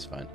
That's fine.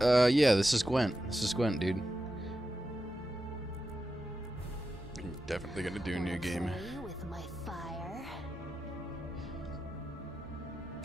Uh, yeah, this is Gwent. This is Gwent, dude. I'm definitely gonna do a new game.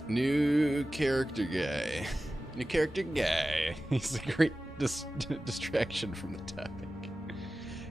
New character guy. New character guy. He's a great dis distraction from the topic.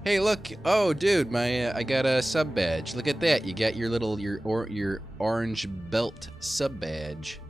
Hey, look! Oh, dude, my uh, I got a sub badge. Look at that. You got your little your or your orange belt sub badge,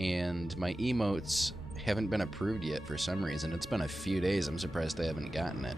and my emotes haven't been approved yet for some reason. It's been a few days. I'm surprised they haven't gotten it.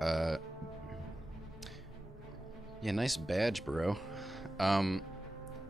Uh, yeah, nice badge, bro. Um,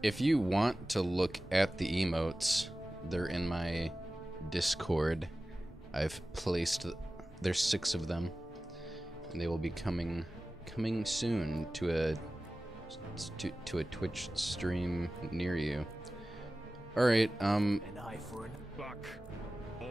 if you want to look at the emotes, they're in my Discord. I've placed, there's six of them, and they will be coming, coming soon to a, to, to a Twitch stream near you. All right, um. An eye for an buck. Oh.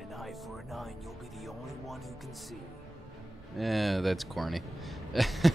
An eye for an eye, and you'll be the only one who can see. Yeah, that's corny.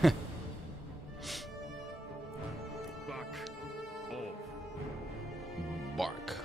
Bark.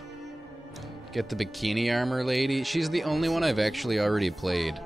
Get the bikini armor lady. She's the only one I've actually already played.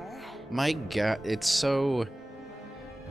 My god, it's so...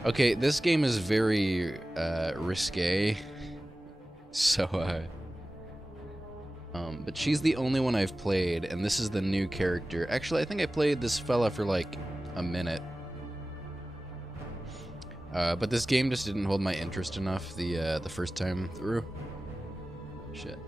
Okay, this game is very uh, risque. So, uh... Um, but she's the only one I've played, and this is the new character. Actually, I think I played this fella for like a minute. Uh, but this game just didn't hold my interest enough the uh, the first time through. Shit.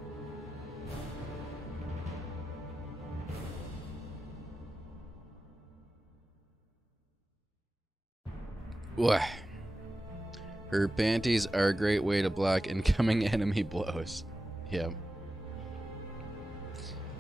Wah. Her panties are a great way to block incoming enemy blows. Yep.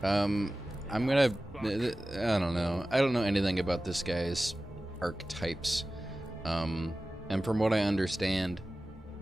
Um, I'm gonna... I don't know. I don't know anything about this guy's archetypes. Um, and from what I understand,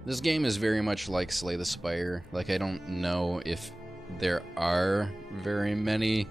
this game is very much like Slay the Spire. Like, I don't know if there are very many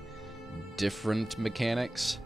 different mechanics.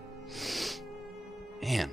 Man,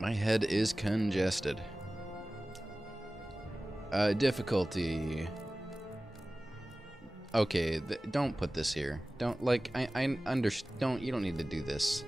my head is congested. Uh, difficulty. Okay, don't put this here. Don't, like, I, I under, don't, you don't need to do this.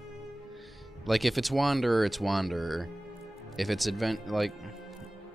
Like, if it's Wanderer, it's Wanderer. If it's Advent, like,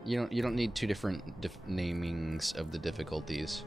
you don't, you don't need two different namings of the difficulties.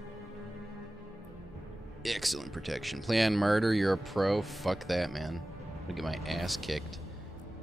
Excellent protection. Plan murder, you're a pro. Fuck that, man. I'm gonna get my ass kicked.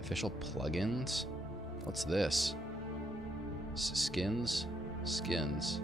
Official plugins? What's this? Skins? Skins.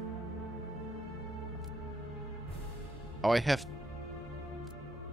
Oh, I have...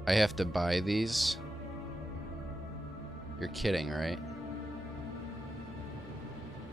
I have to buy these? You're kidding, right?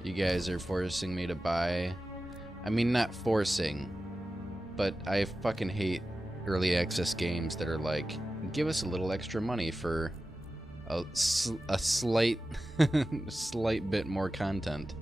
You guys are forcing me to buy... I mean, not forcing. But I fucking hate early access games that are like, give us a little extra money for a, a slight, slight bit more content.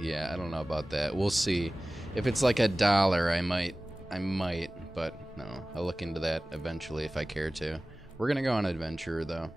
Yeah, I don't know about that. We'll see. If it's like a dollar, I might, I might, but no, I'll look into that eventually if I care to. We're gonna go on adventure though.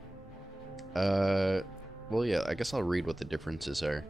Uh, well, yeah, I guess I'll read what the differences are.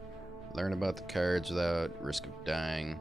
Learn about the cards without risk of dying.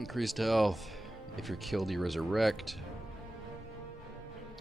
Increased health. If you're killed, you resurrect.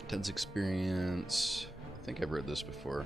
Intense experience. I think I've read this before.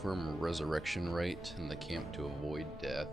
Firm resurrection rate in the camp to avoid death.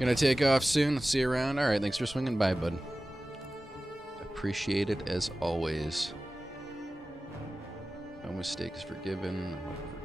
Gonna take off soon. See you around. Alright, thanks for swinging by, bud. Appreciate it as always. No mistakes forgiven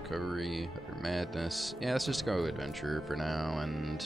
recovery, madness. Yeah, let's just go adventure for now, and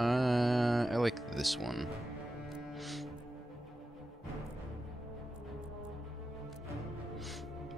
uh, I like this one.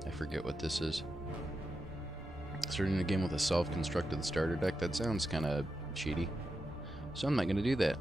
I forget what this is. Starting a game with a self-constructed starter deck, that sounds kind of cheaty. So I'm not going to do that.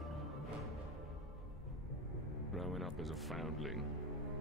Growing up as a foundling,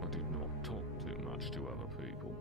I did not talk too much to other people.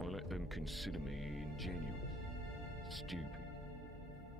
I let them consider me ingenuous, stupid.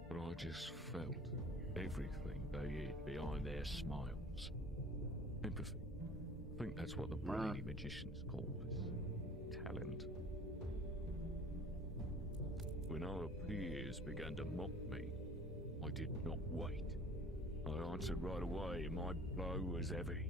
But I just felt everything they hid behind their smiles. Empathy. I think that's what the brainy magicians call this. Talent. When our peers began to mock me, I did not wait. I answered right away, my blow was heavy.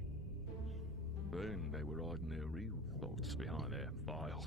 Then they were hiding their real thoughts behind their vile,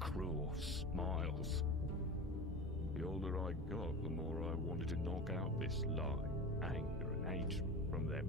cruel smiles. The older I got, the more I wanted to knock out this lie, anger, and hatred from them.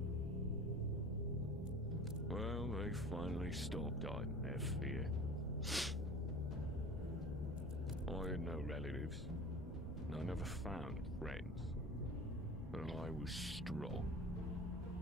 Well, they finally stopped hiding their fear. I had no relatives, and I never found friends. But I was strong.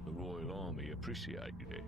The Royal Army appreciated it.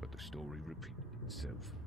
But the story repeated itself.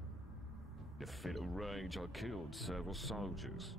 In a fit of rage, I killed several soldiers.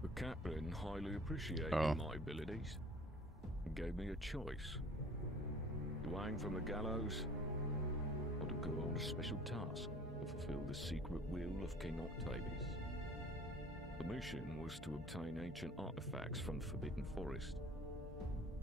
The captain highly appreciated Oh. my abilities and gave me a choice. To hang from the gallows or to go on a special task to fulfill the secret will of King Octavius. The mission was to obtain ancient artifacts from the Forbidden Forest.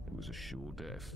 It was a sure death,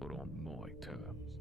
but on my terms.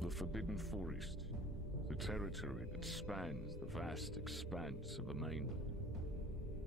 The Forbidden Forest, the territory that spans the vast expanse of the mainland.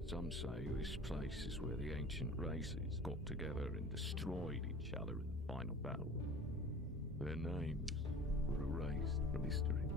Some say this place is where the ancient races got together and destroyed each other in the final battle. Their names were erased from history.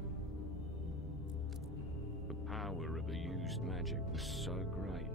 The power of the used magic was so great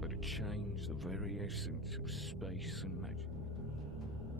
that it changed the very essence of space and magic,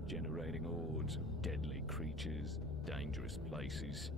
generating hordes of deadly creatures, dangerous places,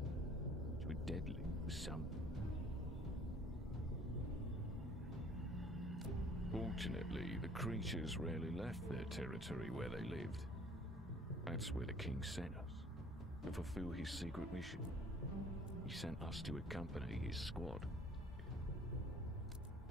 which were deadly some. Fortunately, the creatures rarely left their territory where they lived. That's where the king sent us, to fulfill his secret mission. He sent us to accompany his squad.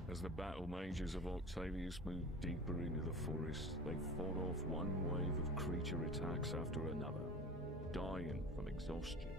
As the battle mages of Octavius moved deeper into the forest, they fought off one wave of creature attacks after another, dying from exhaustion.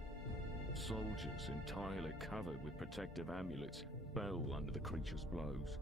Soldiers, entirely covered with protective amulets, fell under the creature's blows,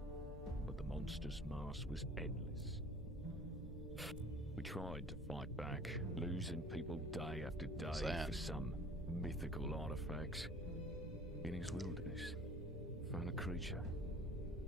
but the monster's mass was endless. We tried to fight back, losing people day after day for some mythical artifacts. In his wilderness, found a creature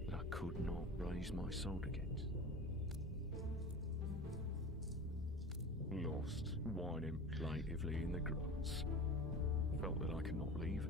that I could not raise my sword against. Lost, whining plaintively in the grass. Felt that I could not leave.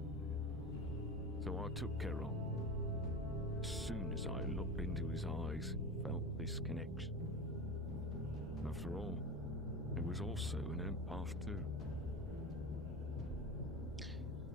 So I took Keron. As soon as I looked into his eyes, felt this connection. After all, it was also an empath too.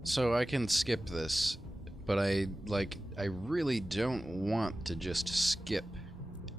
So I can skip this, but I like I really don't want to just skip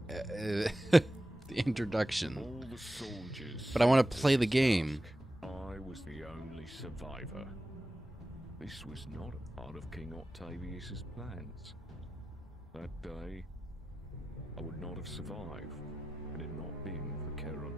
the introduction. All the soldiers. But I wanna play the game. I was the only survivor. This was not part of King Octavius's plans. That day, I would not have survived had it not been for Charon.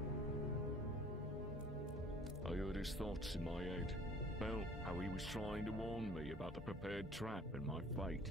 I heard his thoughts in my head, felt how he was trying to warn me about the prepared trap and my fate.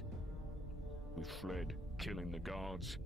We fled, killing the guards,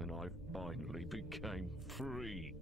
and I finally became free.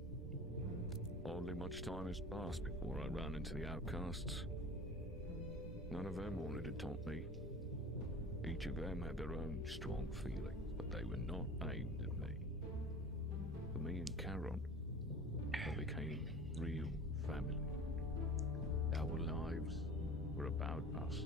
Hardly much time has passed before I ran into the outcasts. None of them wanted to taunt me. Each of them had their own strong feelings, but they were not aimed at me. For me and Charon, we became real family. Our lives were about us.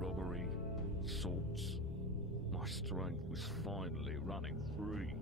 Robbery, assaults. My strength was finally running free.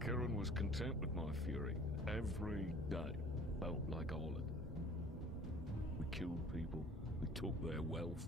Karen was content with my fury. Every day felt like a holiday. We killed people. We took their wealth.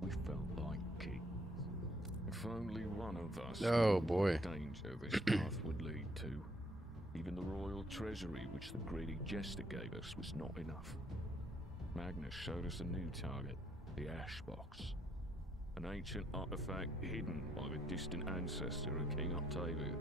We felt like kings. If only one of us Oh, boy. danger this path would lead to. Even the royal treasury which the greedy jester gave us was not enough. Magnus showed us a new target, the ash box. An ancient artifact hidden by the distant ancestor of King Octavius.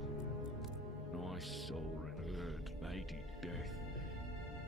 And I saw and heard Lady Death.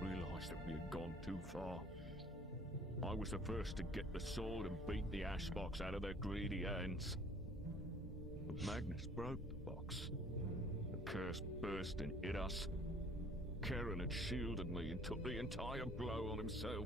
Realized that we had gone too far. I was the first to get the sword and beat the ash box out of their greedy hands. But Magnus broke the box. The curse burst and hit us. Karen had shielded me and took the entire blow on himself,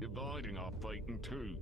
dividing our fate in two.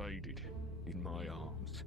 In my arms,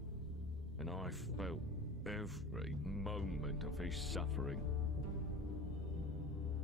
and I felt every moment of his suffering.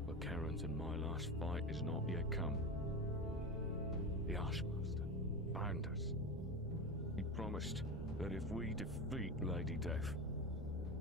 But Karen's and my last fight is not yet come. The Archmaster found us. He promised that if we defeat Lady Death,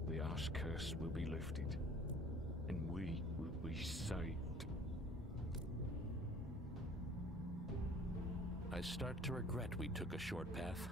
the Ash curse will be lifted, and we will be saved. I start to regret we took a short path.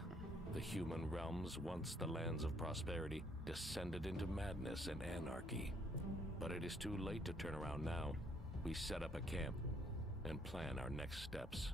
The human realms, once the lands of prosperity, descended into madness and anarchy. But it is too late to turn around now. We set up a camp and plan our next steps.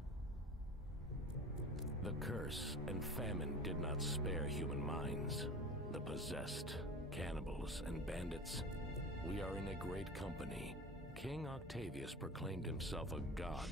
The curse and famine did not spare human minds. The possessed, cannibals, and bandits. We are in a great company. King Octavius proclaimed himself a god,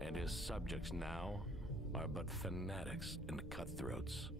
and his subjects now are but fanatics and cutthroats.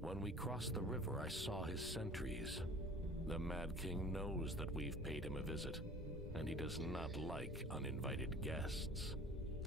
When we crossed the river, I saw his sentries. The Mad King knows that we've paid him a visit, and he does not like uninvited guests.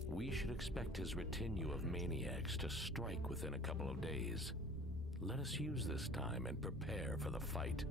We should expect his retinue of maniacs to strike within a couple of days. Let us use this time and prepare for the fight.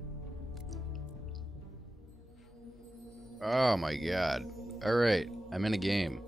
Oh my god. Alright, I'm in a game.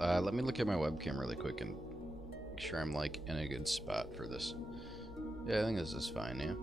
Uh, let me look at my webcam really quick and make sure I'm like in a good spot for this. Yeah, I think this is fine, yeah.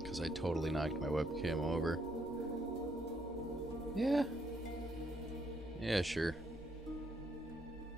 Because I totally knocked my webcam over. Yeah. Yeah, sure.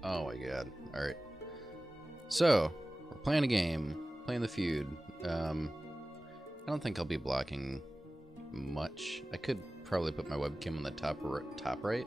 Oh my god. Alright. So, we're playing a game. Playing the feud. Um, I don't think I'll be blocking much. I could probably put my webcam on the top top right.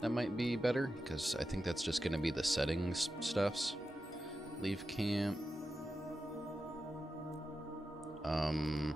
That might be better, because I think that's just going to be the settings stuffs. Leave camp. Um...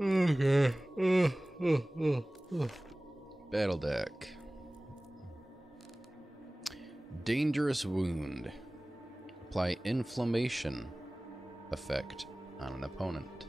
Okay. Battle deck. Dangerous wound. Apply inflammation effect on an opponent.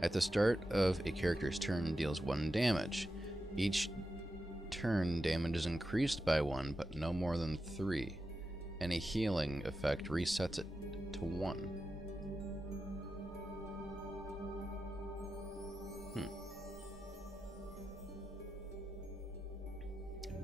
At the start of a character's turn deals one damage. Each turn damage is increased by one, but no more than three. Any healing effect resets it to one. Hmm.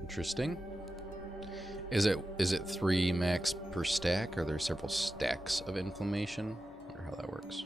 Interesting. Is it is it three max per stack? Are there several stacks of inflammation? I wonder how that works.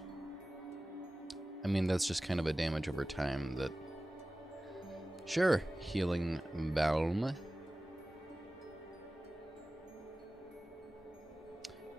I mean, that's just kind of a damage over time that... Sure, healing balm.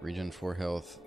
Regen 4 health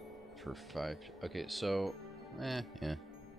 for 5. Okay, so... Eh, yeah.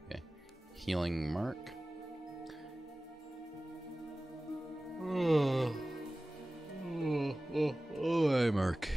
Okay. Healing mark. Oh, oh, oh, oh, hi, Mark.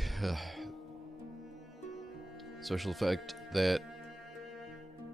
Social effect that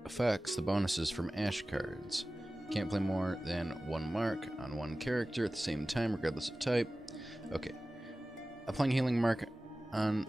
affects the bonuses from Ash cards. Can't play more than one mark on one character at the same time, regardless of type. Okay. Applying healing mark on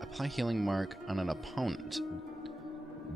apply healing mark on an opponent.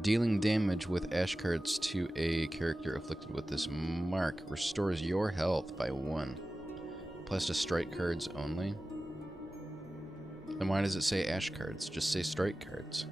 Dealing damage with ash cards to a character afflicted with this mark restores your health by one. Plus to strike cards only. Then why does it say ash cards? Just say strike cards.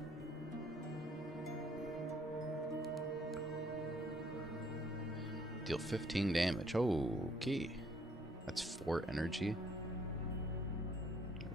Deal 15 damage. Okay. That's 4 energy.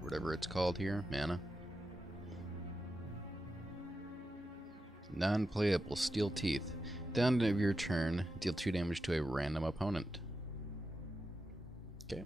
Whatever it's called here. Mana. Non-playable. Steel Teeth. Down of your turn, deal 2 damage to a random opponent. Okay.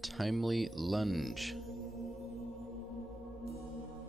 Timely Lunge.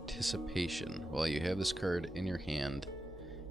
Anticipation. While you have this card in your hand,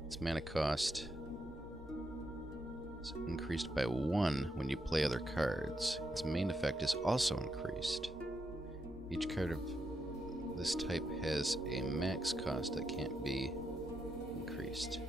its mana cost is increased by 1 when you play other cards. Its main effect is also increased. Each card of this type has a max cost that can't be increased.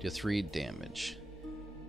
Deal 3 damage.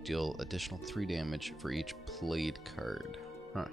Deal additional 3 damage for each played card. Huh.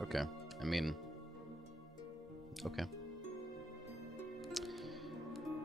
Okay. I mean... Okay.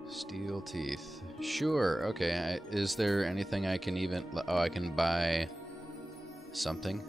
Steel teeth. Sure. Okay. I, is there anything I can even? Oh, I can buy something.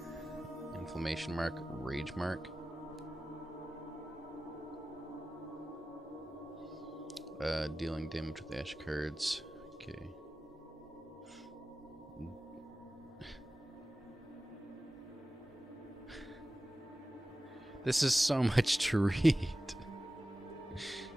Inflammation mark. Rage mark. Uh, dealing damage with ash cards. Okay. This is so much to read.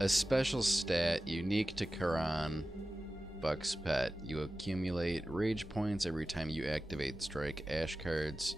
A special stat unique to Karan, Buck's Pet. You accumulate rage points every time you activate strike ash cards.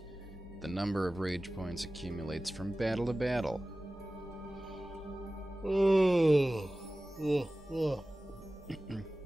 The number of rage points accumulates from battle to battle.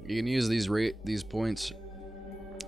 you can use these ra- these points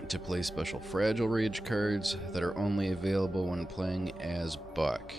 to play special fragile rage cards that are only available when playing as Buck.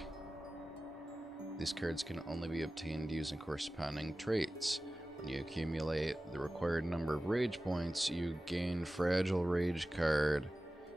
These cards can only be obtained using corresponding traits. When you accumulate the required number of rage points, you gain fragile rage card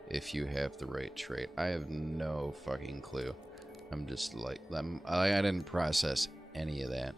if you have the right trait. I have no fucking clue. I'm just like I'm, I didn't process any of that.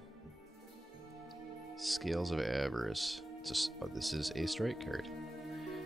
Scales of Avarice. Just, oh, this is a strike card.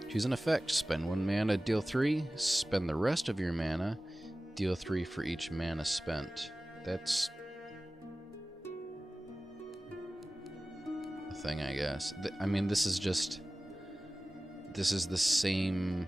Choose an effect. Spend one mana, deal three. Spend the rest of your mana, deal three for each mana spent. That's thing, I guess. Th- I mean, this is just. This is the same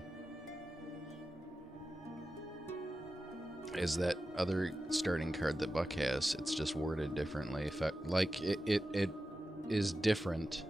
as that other starting card that Buck has. It's just worded differently. Effect like it, it, it is different,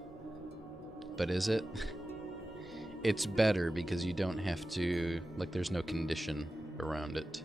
but is it? it's better because you don't have to like there's no condition around it.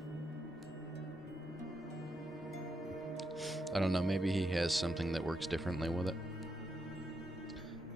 I don't know, maybe he has something that works differently with it.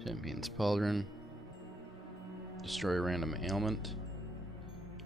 Champion's Pauldron. Destroy random ailment.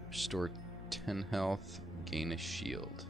Restore 10 health. Gain a shield.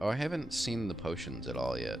Oh, I haven't seen the potions at all yet.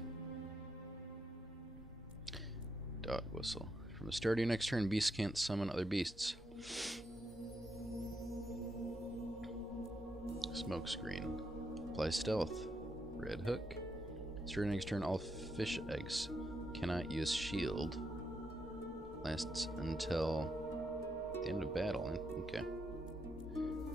Dog whistle. From the start of your next turn, beasts can't summon other beasts. Smoke screen. Apply stealth. Red hook. Start your next turn, all fish eggs cannot use shield. Lasts until the end of battle. Okay.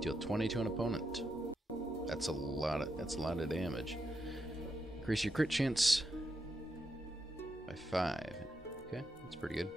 Deal 20 to an opponent. That's a lot of that's a lot of damage. Increase your crit chance by five. Okay, that's pretty good.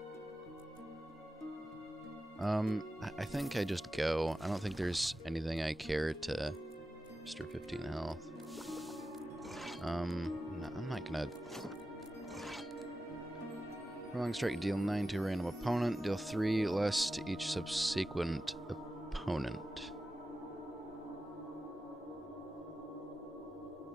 Um, I think I just go. I don't think there's anything I care to restore 15 health. Um, no, I'm not gonna. Prolonged strike, deal 9 to a random opponent, deal 3 less to each subsequent opponent.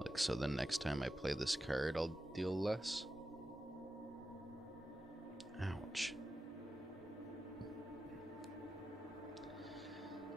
Like, so the next time I play this card, I'll deal less. Ouch.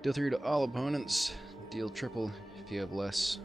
Deal 3 to all opponents. Deal triple if you have less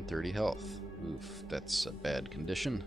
than 30 health. Oof, that's a bad condition.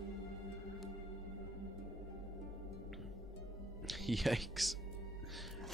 Yikes.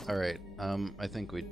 Alright, um, I think we...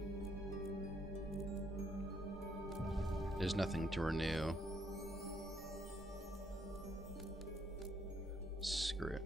There's nothing to renew. Screw it.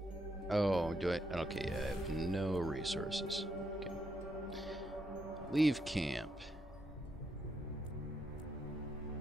Oh, do I? Okay, I have no resources. Okay. Leave camp.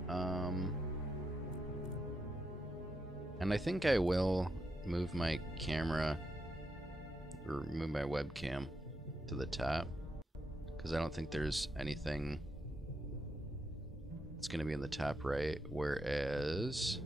Um, and I think I will move my camera or move my webcam to the top because I don't think there's anything that's going to be in the top right. Whereas,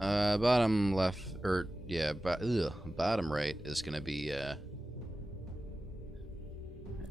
uh, bottom left or yeah, but ugh, bottom right is going to be uh,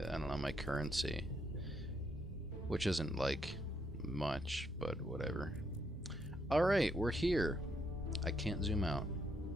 I don't know my currency, which isn't like much, but whatever. Alright, we're here. I can't zoom out.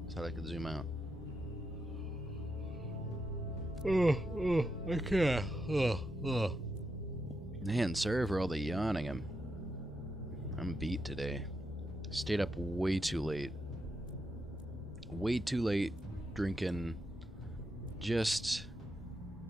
I thought I could zoom out. Oh, oh, I can't. Oh, oh. Man, sorry for all the yawning. I'm I'm beat today. Stayed up way too late. Way too late drinking just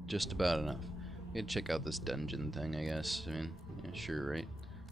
just about enough. We'd check out this dungeon thing, I guess. I mean, yeah, sure, right?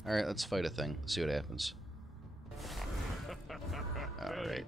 Alright, let's fight a thing. See what happens. Alright,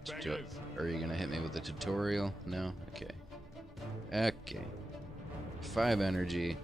are you gonna hit me with the tutorial? No? Okay. Okay. Five energy.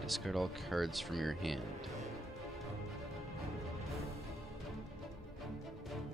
Discard all cards from your hand.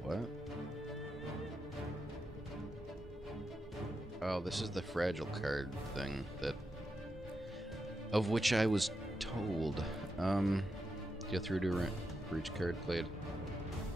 What? Oh, this is the fragile card thing that of which I was told. Um, go through to a for each card played.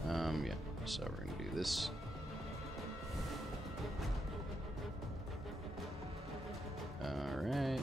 Um, yeah. So we're gonna do this. All right.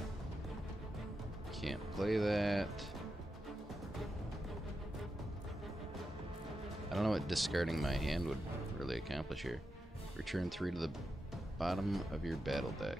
Can't play that. I don't know what discarding my hand would really accomplish here. Return three to the bottom of your battle deck.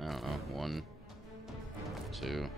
I don't know. One, two,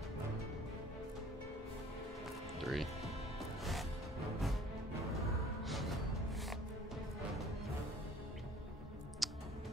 three.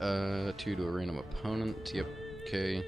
Uh, two to a random opponent. Yep. Okay.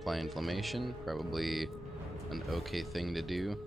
Apply inflammation. Probably an okay thing to do.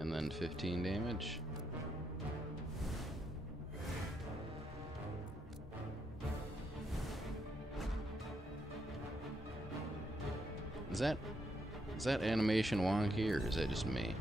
And then 15 damage. Is that is that animation wonky or is that just me?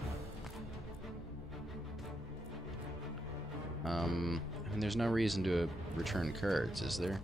Um, mean, there's no reason to return cards, is there?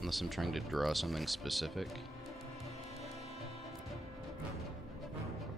Unless I'm trying to draw something specific.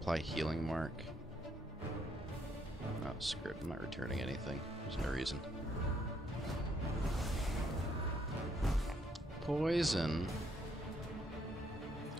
Apply healing mark. Oh, screw it. I'm not returning anything. There's no reason. Poison.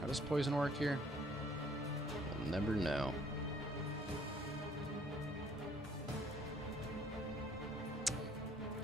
How does poison work here? We'll never know.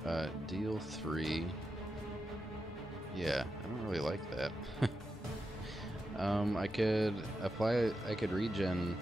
Uh, deal three. Yeah, I don't really like that. um, I could apply, I could regen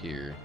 here.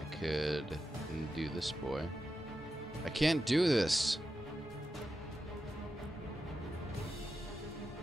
I could do this boy. I can't do this!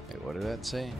Wait, what did that say?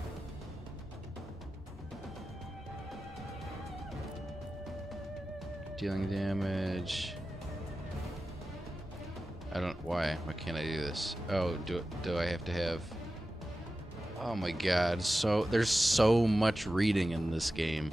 Dealing damage. I don't. Why? Why can't I do this? Oh, do do I have to have? Oh my God! So there's so much reading in this game.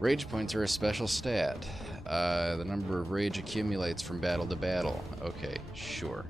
Rage points are a special stat. Uh, the number of rage accumulates from battle to battle. Okay, sure.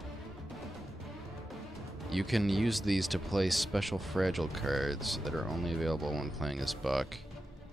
You can use these to play special fragile cards that are only available when playing as Buck.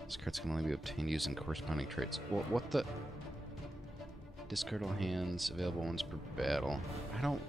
These cards can only be obtained using corresponding traits. What, what the? Discard all hands, available ones per battle. I don't...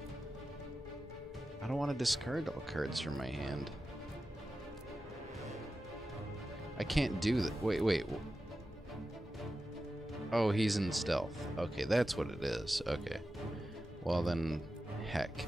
I don't want to discard all cards from my hand. I can't do that. Wait, wait. Oh, he's in stealth. Okay, that's what it is. Okay. Well then, heck.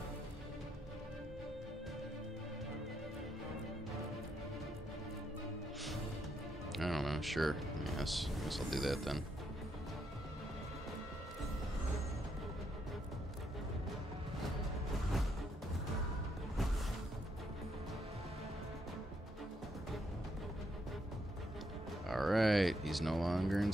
I don't know, sure. Yes, I guess I'll do that then.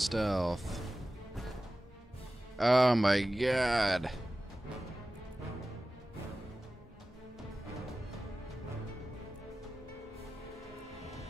Stealth. Oh my god.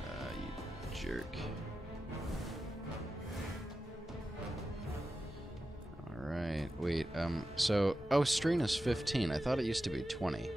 Uh, you jerk. Alright, wait, um, so, oh, Strain is 15. I thought it used to be 20.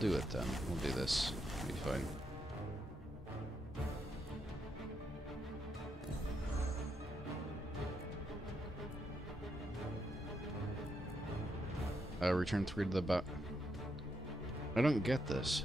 Do it then. We'll do this. It'll be fine. Uh, return three to the back. I don't get this.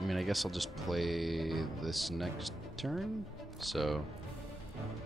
I mean, I guess I'll just play this next turn. So,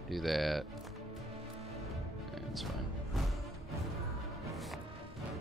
do that.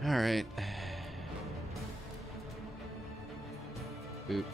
Alright. Boop.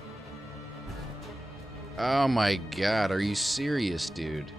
Oh my god, are you serious, dude?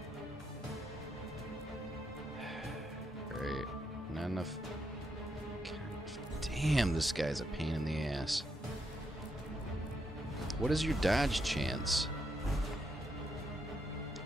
Not enough. God, damn, this guy's a pain in the ass. What is your dodge chance?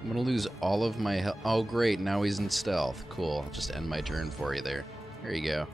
I'm gonna lose all of my health. Oh, great, now he's in stealth. Cool, I'll just end my turn for you there. There you go.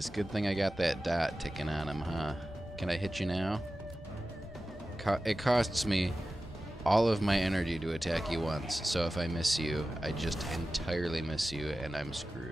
Jeez, good thing I got that dot ticking on him, huh? Can I hit you now? Co it costs me all of my energy to attack you once, so if I miss you, I just entirely miss you and I'm screwed.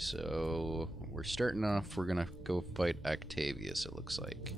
So we're starting off, we're gonna go fight Octavius, it looks like.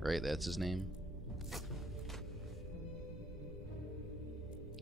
Right, that's his name?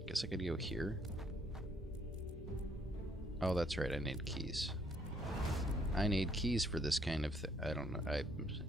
Guess I could go here. Oh, that's right, I need keys. I need keys for this kind of thing. I don't know. I,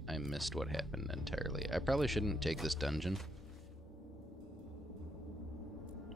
I missed what happened entirely. I probably shouldn't take this dungeon.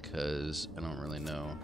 Because I don't really know.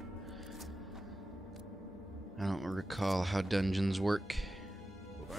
I don't recall how dungeons work.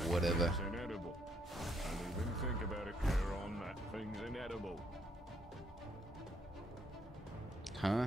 Whatever. Huh?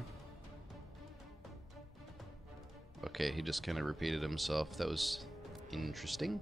Okay, he just kind of repeated himself. That was interesting.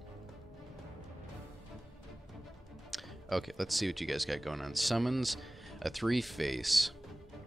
Okay, let's see what you guys got going on. Summons a three face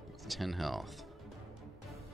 with 10 health.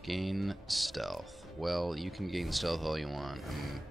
Gain stealth. Well, you can gain stealth all you want. I'm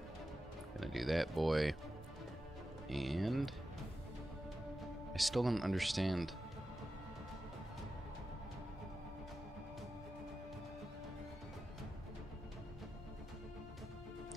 gonna do that, boy. And I still don't understand.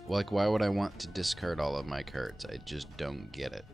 Like, why would I want to discard all of my cards? I just don't get it.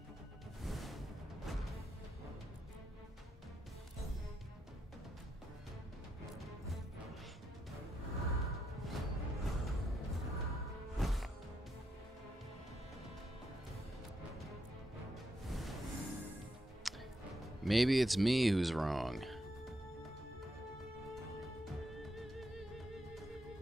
Maybe it's me who's wrong.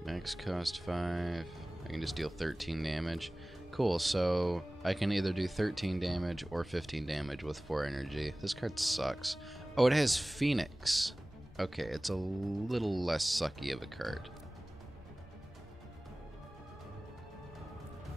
Max cost 5. I can just deal 13 damage. Cool, so I can either do 13 damage or 15 damage with 4 energy. This card sucks. Oh, it has Phoenix. Okay, it's a little less sucky of a card.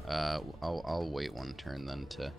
Uh, I'll, I'll wait one turn then to...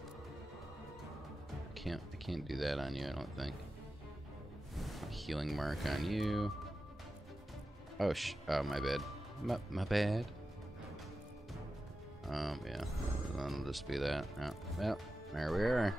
Can't, I can't do that on you, I don't think. Healing mark on you. Oh, sh oh, my bad. My, my bad. Um, yeah, that'll just be that. Yeah, well, there we are.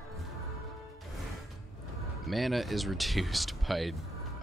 Mana is reduced by.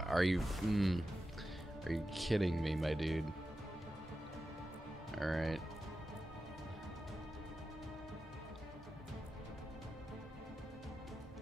Are you? Mm, are you kidding me, my dude? All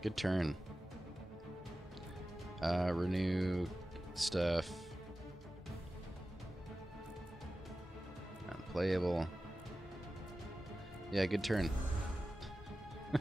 Good turn. Uh, renew stuff. Unplayable. Yeah, good turn. no,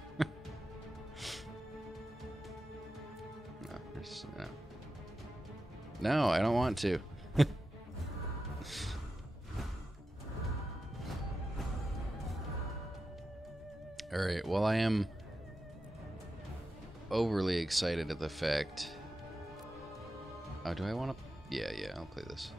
no. no, I don't want to. Alright, well I am overly excited at the fact... Oh, do I want to... Yeah, yeah, I'll play this.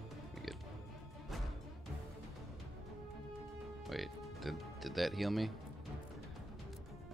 Wait, did, did that heal me?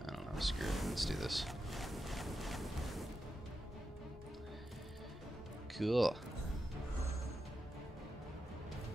I don't know, screw it, let's do this. Cool.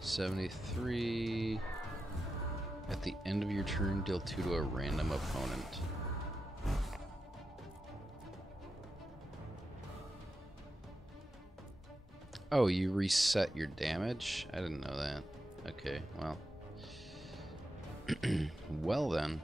73. At the end of your turn, deal 2 to a random opponent. Oh, you reset your damage? I didn't know that. Okay, well. well then.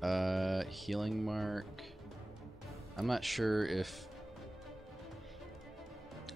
Uh, healing mark. I'm not sure if...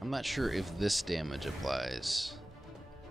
I'm not sure if this damage applies.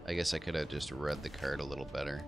I guess I could have just read the card a little better.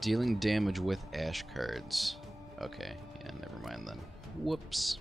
Dealing damage with ash cards. Okay, yeah, never mind then. Whoops.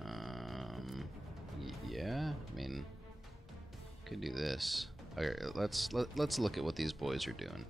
Um, yeah, I mean, could do this. Okay, let's let, let's look at what these boys are doing.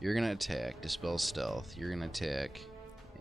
You're gonna attack, dispel stealth. You're gonna attack,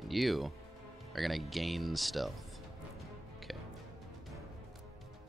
and you are gonna gain stealth. Okay.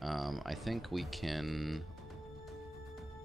Um, I think we can.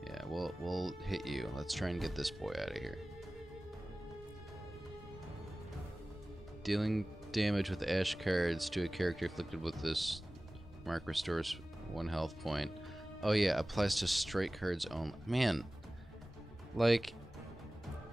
Yeah, we'll we'll hit you. Let's try and get this boy out of here. Dealing damage with ash cards to a character afflicted with this mark restores one health point. Oh yeah, applies to strike cards only. Man, like,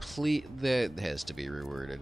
please, that has to be reworded.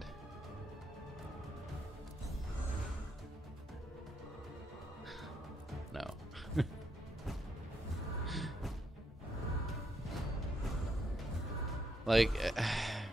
Like,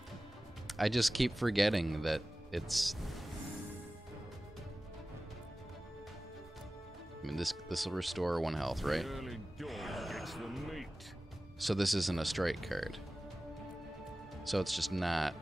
I just keep forgetting that it's. I mean, this this will restore one health, right? Early dawn gets the meat. So this isn't a strike card. So it's just not.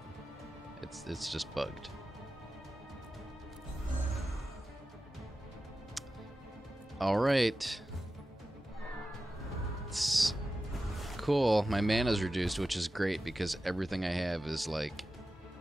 It's it's just bugged. All right. Cool. My mana's reduced, which is great because everything I have is like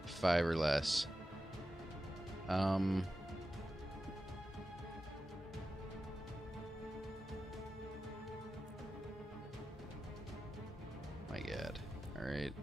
five or less. Um. My god. Alright.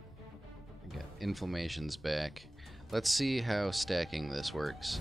I got inflammation's back. Let's see how stacking this works.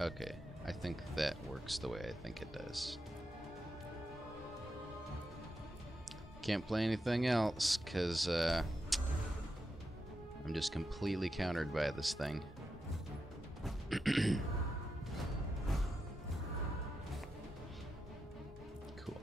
Okay. I think that works the way I think it does. Can't play anything else, because, uh... I'm just completely countered by this thing. cool.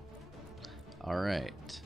Alright.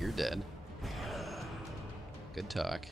You're dead. Good talk.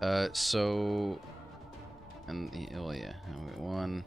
Uh, so... And, oh yeah, one...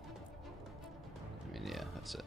I mean, yeah, that's it.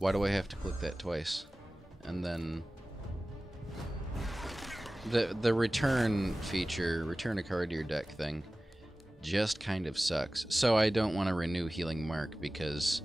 Why do I have to click that twice? And then... The, the return feature, return a card to your deck thing, just kind of sucks. So I don't want to renew Healing Mark because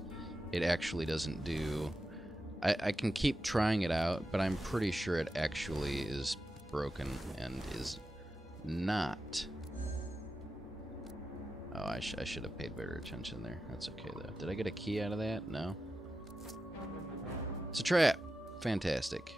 it actually doesn't do... I, I can keep trying it out, but I'm pretty sure it actually is broken and is not. Oh, I, sh I should have paid better attention there. That's okay, though. Did I get a key out of that? No. It's a trap. Fantastic.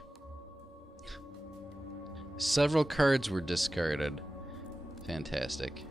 Several cards were discarded. Fantastic.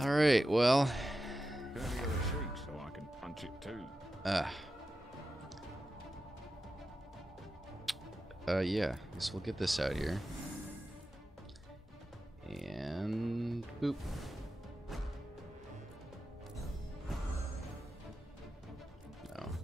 Alright, well... So I can punch it too? Uh, uh, yeah. Guess we'll get this out here. And boop.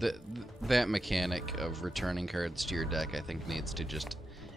No, th th that mechanic of returning cards to your deck, I think, needs to just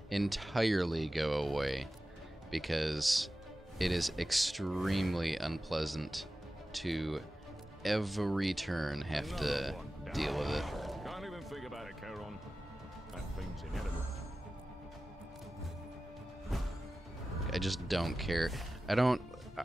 entirely go away because it is extremely unpleasant to every turn have to deal with it. Can't even think about it. That thing's inedible. I just don't care. I don't.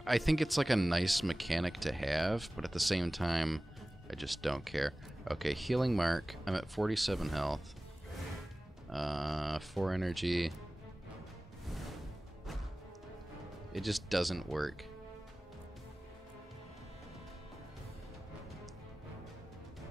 I think it's like a nice mechanic to have, but at the same time, I just don't care. Okay, healing mark. I'm at 47 health. Uh, 4 energy. It just doesn't work.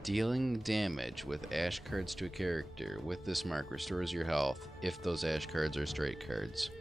Dealing damage with ash cards to a character with this mark restores your health if those ash cards are strike cards.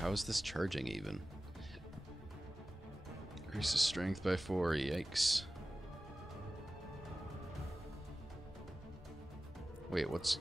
How is this charging even? Increases strength by four, yikes. Wait, what's...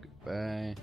Goodbye.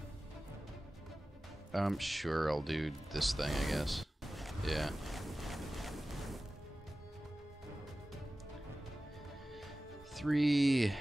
I'm sure I'll do this thing, I guess. Yeah. Three...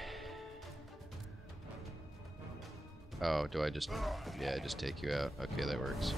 Oh, do I just... Yeah, I just take you out. Okay, that works.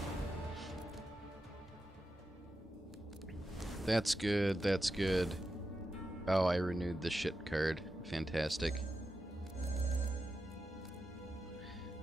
That's good, that's good. Oh, I renewed the shit card. Fantastic.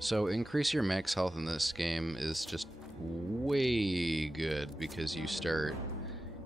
So, increase your max health in this game is just way good because you start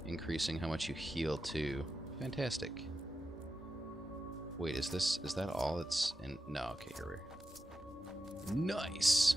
increasing how much you heal too. Fantastic. Wait, is this, is that all it's in? No, okay, here we Nice.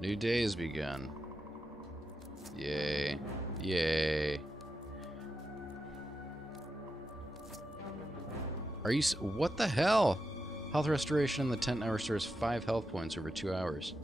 New day has begun. Yay. Yay. Are you... What the hell? Health restoration in the tent now restores 5 health points over 2 hours.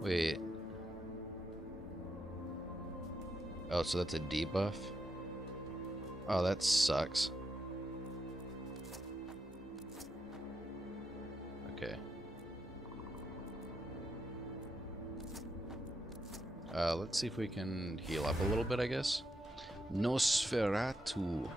Wait. Oh, so that's a debuff? Oh, that sucks. Okay. Uh, let's see if we can heal up a little bit, I guess. Nosferatu.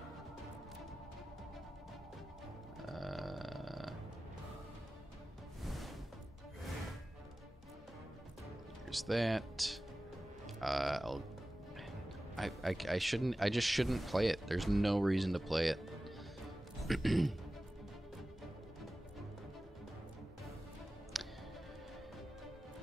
Uh, here's that. I, I, I shouldn't, I just shouldn't play it. There's no reason to play it.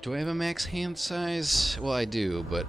do I have a max hand size? Well, I do, but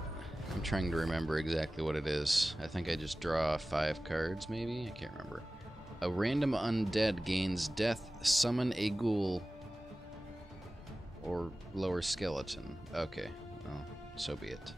I'm trying to remember exactly what it is. I think I just draw five cards, maybe? I can't remember. A random undead gains death, summon a ghoul, or lower skeleton. Okay, well, so be it.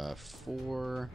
Uh, four.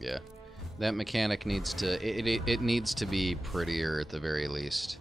Yeah. That mechanic needs to, it, it, it needs to be prettier at the very least.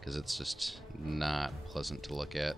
Because it's just not pleasant to look at.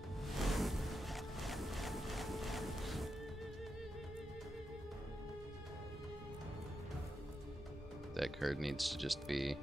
That card needs to just be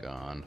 gone.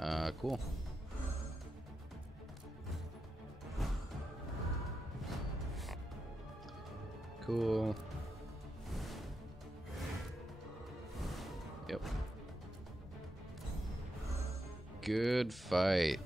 Uh, cool. Cool. Yep. Good fight.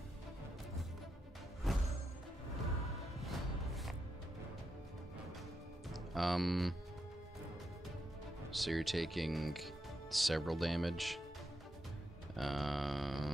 Um, so you're taking several damage. Um,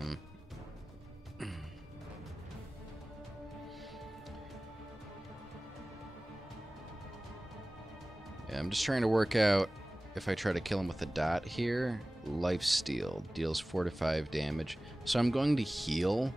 I'm just trying to work out if I try to kill him with a dot here. Life steal deals 4 to 5 damage. So I'm going to heal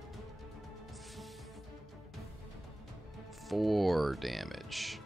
4 damage.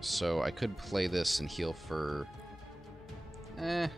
So I could play this and heal for... Eh.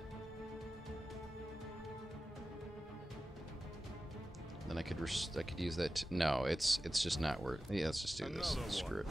Then I could I could use that. no, it's it's just not worth. Yeah, let's just do this. Screw it.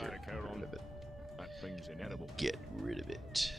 Think about it, That thing's inedible. Get rid of it.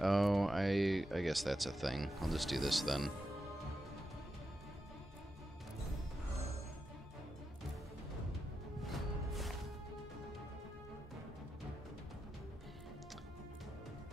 Oh, I I guess that's a thing. I'll just do this then.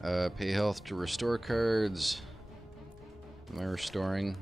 Uh, pay health to restore cards. Am I restoring?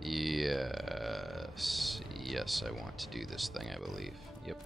Yes. Yes, I want to do this thing, I believe. Yep.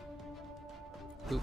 Boop.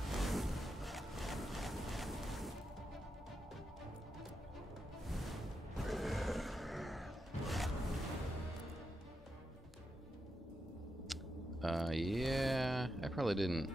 Uh, yeah, I probably didn't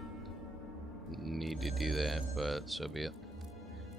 need to do that, but so be it.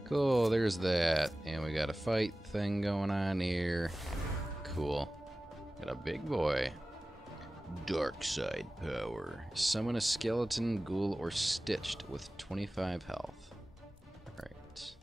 Cool, there's that. And we got a fight thing going on here. Cool. Got a big boy. Dark side power. Summon a skeleton, ghoul, or stitched with 25 health. Alright.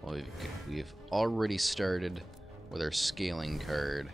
Well, we've, we've already started with our scaling card.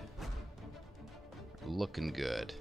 Looking good.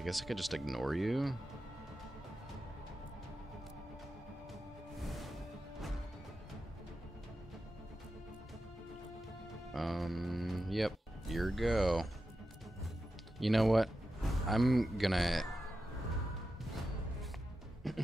I guess I could just ignore you. Um, yep, your go. You know what? I'm gonna...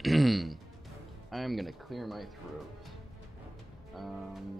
I'm gonna clear my throat. Um...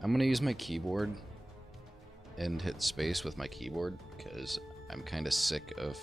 I'm gonna use my keyboard and hit space with my keyboard because I'm kind of sick of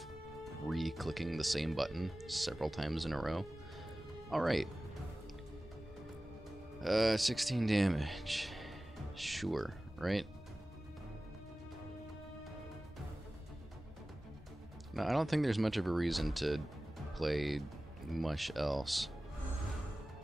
re-clicking the same button several times in a row. Alright. Uh, 16 damage. Sure, right? Now, I don't think there's much of a reason to play much else.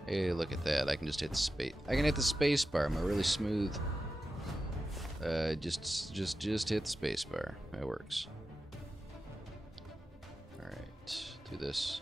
Hey, look at that. I can just hit space. I can hit the space bar. I'm a really smooth. Uh, just, just, just hit the space bar. That works. Alright. Do this.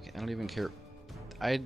Okay, I don't even care. I...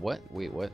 What? Wait, what?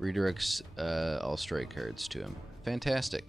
Redirects uh, all strike cards to him. Fantastic.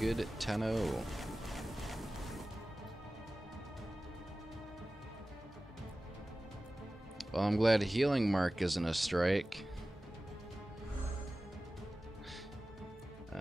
Good to Well, I'm glad healing mark isn't a strike. Uh,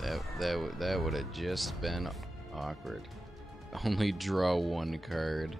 that that that would have just been awkward. Only draw one card.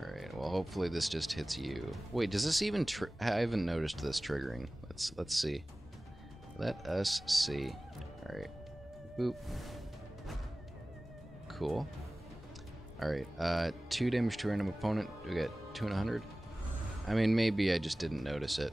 All right. Well, hopefully this just hits you. Wait, does this even? I haven't noticed this triggering. Let's let's see. Let us see. All right. Boop. Cool. Alright, uh, two damage to random opponent. We got two and a hundred. I mean, maybe I just didn't notice it.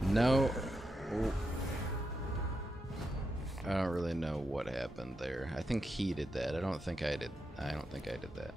No. I don't really know what happened there. I think he did that. I don't think I did. I don't think I did that.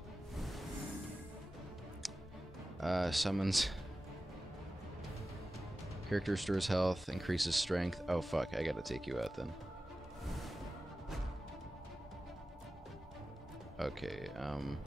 Uh, summons. Character restores health, increases strength. Oh fuck, I gotta take you out then. Okay, um...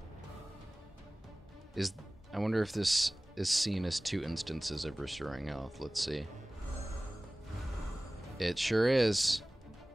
Is... I wonder if this is seen as two instances of restoring health. Let's see. It sure is.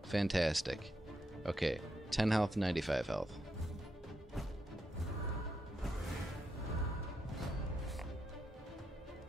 Fantastic. Okay, 10 health, 95 health.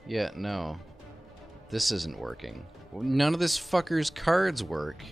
Yeah, no. This isn't working. None of this fucker's cards work.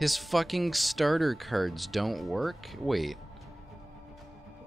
His fucking starter cards don't work? Wait.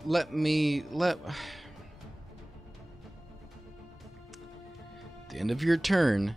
Let me... Let... the end of your turn,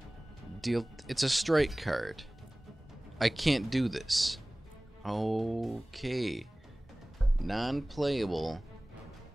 deal... It's a strike card. I can't do this. Okay. Non-playable.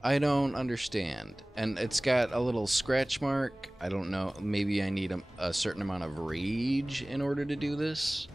I don't understand. And it's got a little scratch mark. I don't know. Maybe I need a, a certain amount of rage in order to do this.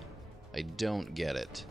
I don't get it.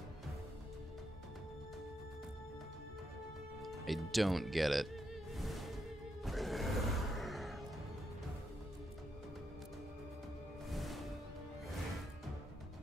I don't get it.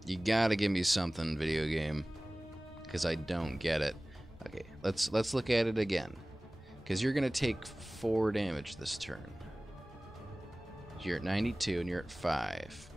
You gotta give me something, video game. Because I don't get it. Okay, let's let's look at it again. Because you're gonna take four damage this turn. You're at 92 and you're at 5.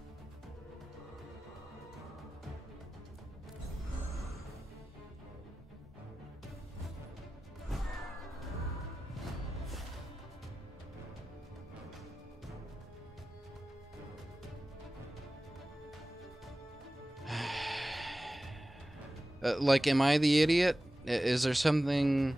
Like, am I the idiot? Is there something...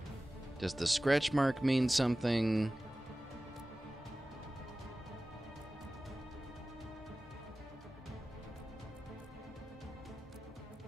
Does the scratch mark mean something?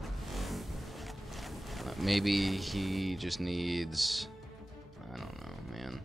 Uh, maybe he just needs... I don't know, man.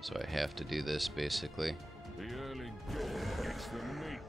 So I have to do this, basically. The early gets the meat.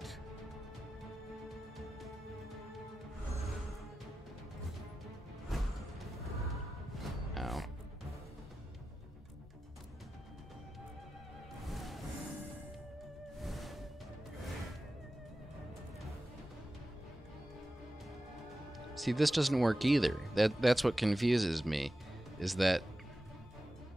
See, this doesn't work either. That that's what confuses me, is that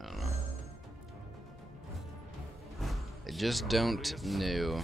I don't know. I just don't know.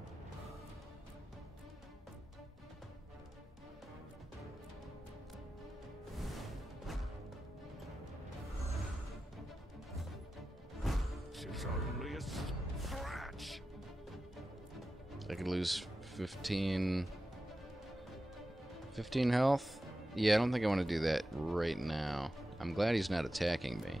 15 health. Yeah, I don't think I want to do that right now. I'm glad he's not attacking me.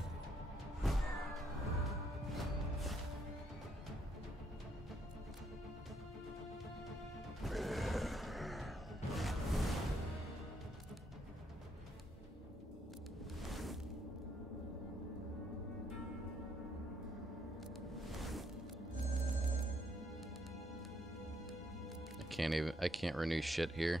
Shit here.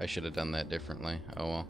I should have done that differently. Oh well.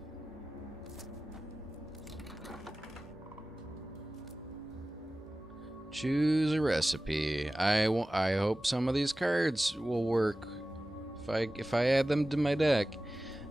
Choose a recipe. I I hope some of these cards will work. If I if I add them to my deck,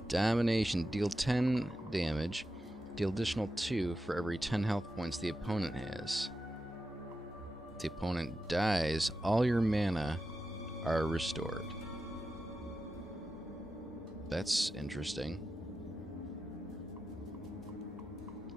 domination deal 10 damage, deal additional 2 for every 10 health points the opponent has. If the opponent dies, all your mana are restored. That's interesting.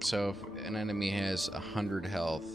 So if an enemy has 100 health,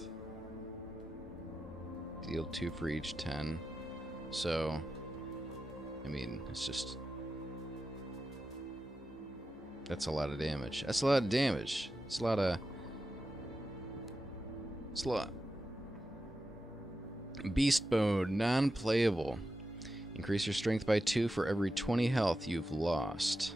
deal 2 for each 10. So, I mean, it's just. That's a lot of damage. That's a lot of damage. It's a lot of. It's a lot. Beast mode, non playable. Increase your strength by 2 for every 20 health you've lost.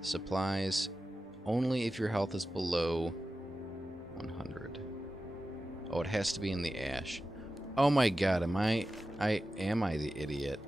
Supplies only if your health is below 100. Oh, it has to be in the ash. Oh my god, am I I am I the idiot?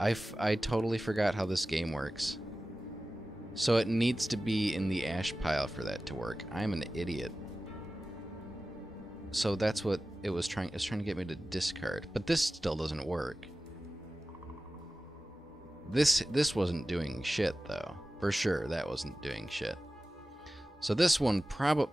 I, I totally forgot how this game works. So it needs to be in the ash pile for that to work. I'm an idiot. So that's what it was trying. It was trying to get me to discard, but this still doesn't work. This this wasn't doing shit though, for sure. That wasn't doing shit. So this one probably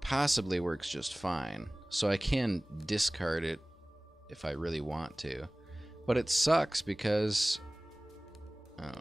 possibly works just fine. So I can discard it if I really want to, but it sucks because I.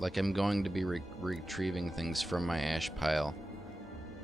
Like I'm going to be re- retrieving things from my ash pile.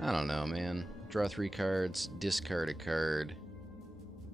I don't know, man. Draw three cards, discard a card,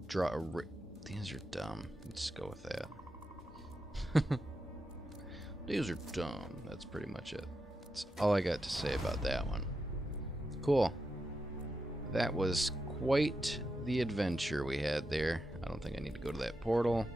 draw a. These are dumb. Let's go with that. These are dumb. That's pretty much it. That's all I got to say about that one. Cool. That was quite the adventure we had there. I don't think I need to go to that portal.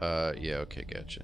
Uh, yeah, okay, gotcha.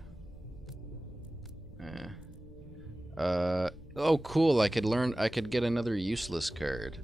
Eh. Uh, oh, cool. I could learn. I could get another useless card.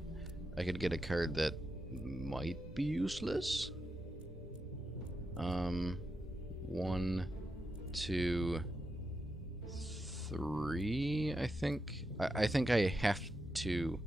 I could get a card that might be useless. Um, one, two, three. I think. I, I think I have to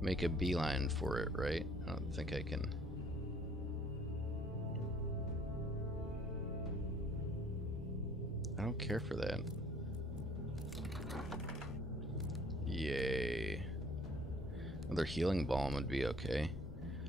make a beeline for it, right? I don't think I can. I don't care for that. Yay. Another healing balm would be okay.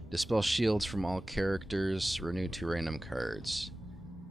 Dispel shields from all characters. Renew two random cards.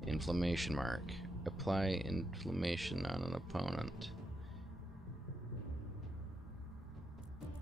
Inflammation mark. Apply inflammation on an opponent.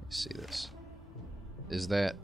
Let's see this. Is that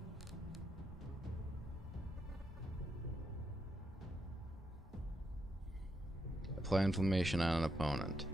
Apply inflammation on an opponent.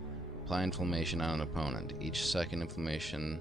Apply inflammation on an opponent. Each second inflammation.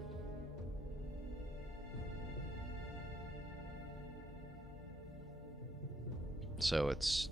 So it's.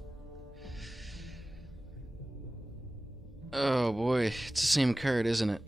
Oh boy, it's the same card, isn't it?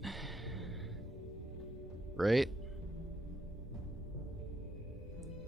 Right?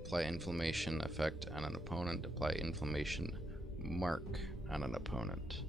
Apply inflammation effect on an opponent. Apply inflammation mark on an opponent.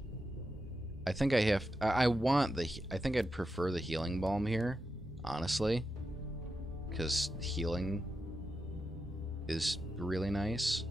I think I have. I, I want the. I think I'd prefer the healing balm here, honestly, because healing is really nice.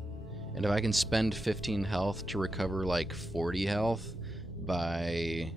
And if I can spend 15 health to recover like 40 health by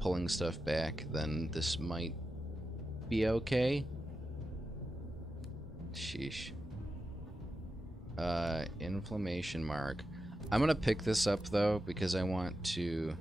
pulling stuff back, then this might be okay. Sheesh. Uh, inflammation mark. I'm gonna pick this up though because I want to.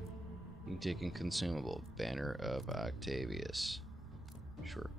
Take a consumable banner of Octavius. Sure.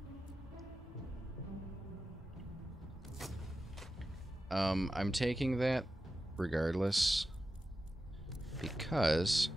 Um, I'm taking that regardless because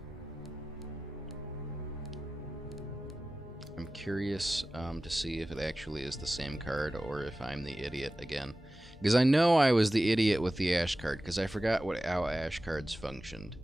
I'm curious um, to see if it actually is the same card or if I'm the idiot again. Because I know I was the idiot with the Ash card because I forgot what how Ash cards functioned.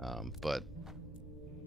Um, but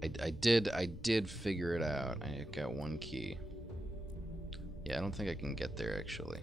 I, I did I did figure it out. I got one key. Yeah, I don't think I can get there actually.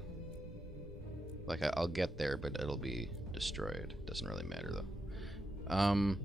Like I, I'll get there, but it'll be destroyed. Doesn't really matter though. Um,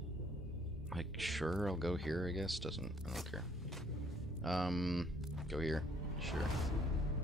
like sure, I'll go here. I guess doesn't. I don't care. Um, go here. Sure.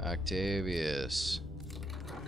Octavius.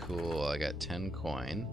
Cool. I got 10 coin.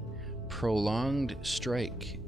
Prolonged strike.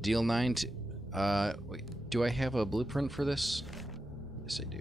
Deal 9 to, uh wait, do I have a blueprint for this? Yes, I do.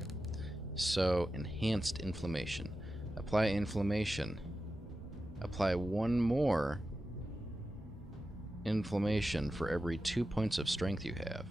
So, enhanced inflammation. Apply inflammation. Apply one more inflammation for every 2 points of strength you have.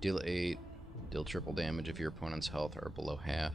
Deal 8. Deal triple damage if your opponent's health are below half.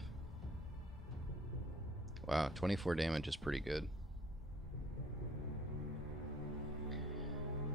Wow, 24 damage is pretty good.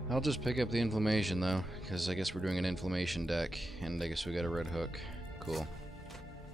I'll just pick up the inflammation though, because I guess we're doing an inflammation deck, and I guess we got a red hook. Cool.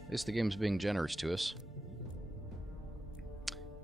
At least the game's being generous to us.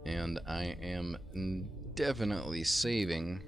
And I am definitely saving.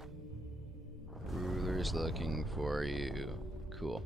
Ruler's looking for you. Cool.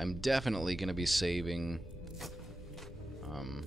I'm definitely going to be saving. Um,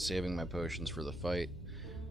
saving my potions for the fight.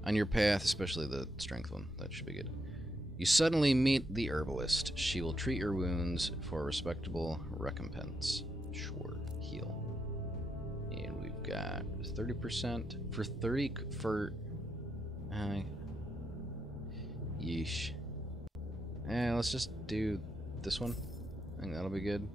On your path, especially the strength one. That should be good. You suddenly meet the herbalist. She will treat your wounds for a respectable recompense. Sure. Heal. And we've got 30% for 30 for. Uh, yeesh. Eh, let's just do this one. I think that'll be good.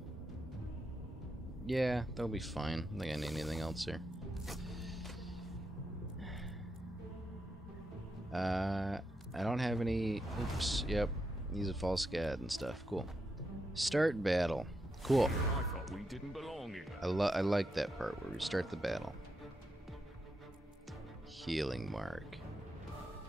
Yeah, that'll be fine. I don't think I need anything else here. Uh, I don't have any. Oops. Yep. Use a false scad and stuff. Cool. Start battle. Cool. I thought we didn't belong here. I, I like that part where we start the battle. Healing mark.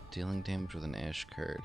Dealing damage with an ash card.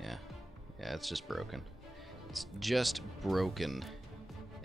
Yeah. Yeah, it's just broken. It's just broken.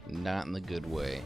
Not in the good way.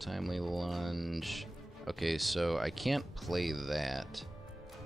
Timely lunge. Okay, so I can't play that.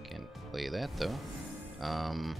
Can't play that though. Um.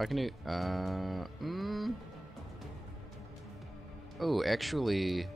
I can do. Uh. Mm, oh, actually.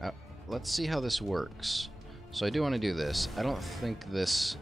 Uh, let's see how this works. So I do want to do this. I don't think this.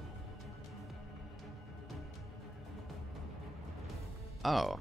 Oh.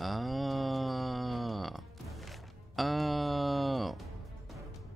Oh. Oh.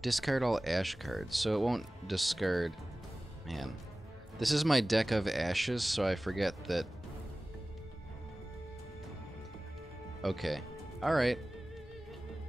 Discard all ash cards, so it won't discard. Man. This is my deck of ashes, so I forget that. Okay. Alright.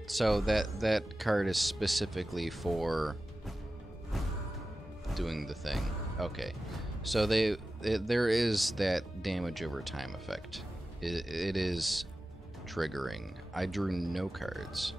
So that that card is specifically for doing the thing. Okay. So they it, there is that damage over time effect. It, it is triggering. I drew no cards.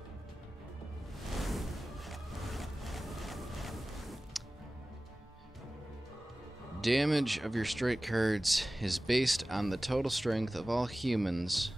Damage of your strike cards is based on the total strength of all humans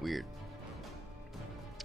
Weird.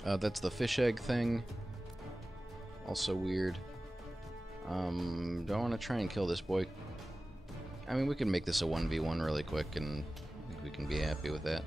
Uh, that's the fish egg thing. Also weird. Um, do I want to try and kill this boy? I mean, we can make this a 1v1 really quick, and I think we can be happy with that.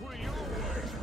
We always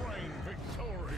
reign victorious.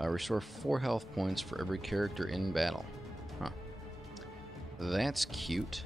Uh, restore 4 health points for every character in battle. Huh. That's cute.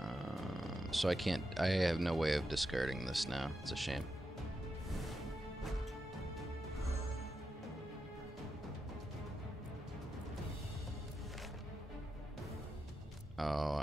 Um, so I can't... I have no way of discarding this now. It's a shame.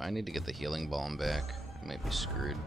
I need to get the healing balm back. I might be screwed.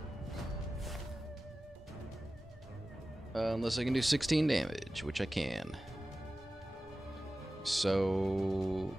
Uh, unless I can do 16 damage, which I can. So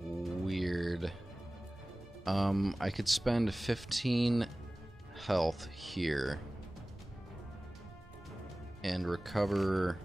weird. Um, I could spend 15 health here and recover.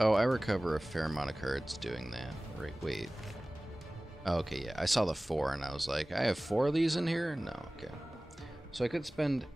Oh, I recover a fair amount of cards doing that. Right, wait. Oh, okay, yeah. I saw the four and I was like, I have four of these in here? No, okay. So I could spend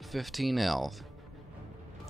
15 health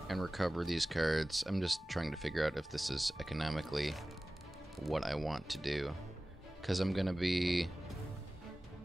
and recover these cards. I'm just trying to figure out if this is economically what I want to do. Because I'm going to be...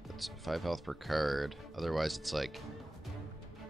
That's 5 health per card. Otherwise, it's like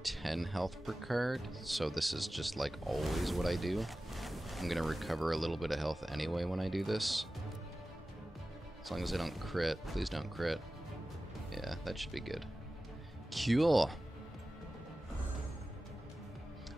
10 health per card. So this is just like always what I do. I'm going to recover a little bit of health anyway when I do this. As long as I don't crit. Please don't crit. Yeah, that should be good. Cool.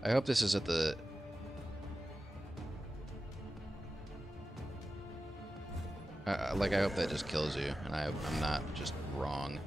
I hope this is at the... Uh, like, I hope that just kills you, and I, I'm not just wrong.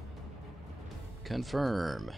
Confirm.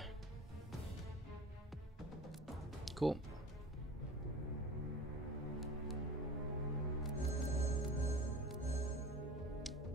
Cool.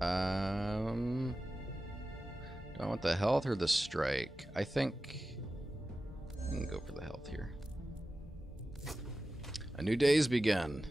Um... Do I want the health or the strike? I think... I can go for the health here. A new day's begun.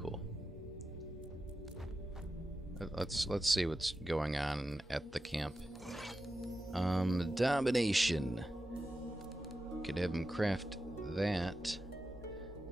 Cool. Let's let's see what's going on at the camp. Um, domination. Could have him craft that.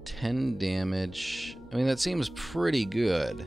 10 damage. I mean, that seems pretty good.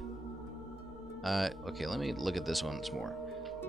Uh, okay, let me look at this once more.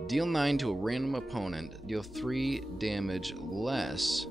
Deal 9 to a random opponent. Deal 3 damage less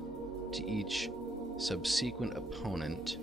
to each subsequent opponent.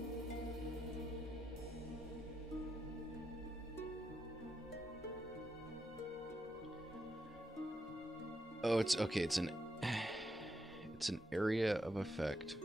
Oh, it's okay. It's an it's an area of effect.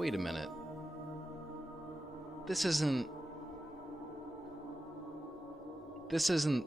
Wait a minute. This isn't this isn't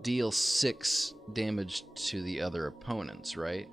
deal 6 damage to the other opponents, right?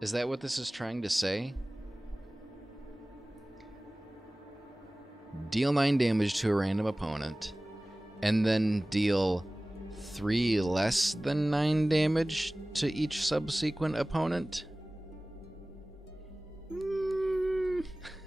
Is that what this is trying to say? Deal 9 damage to a random opponent, and then deal 3 less than 9 damage to each subsequent opponent?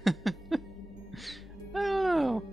Hmm.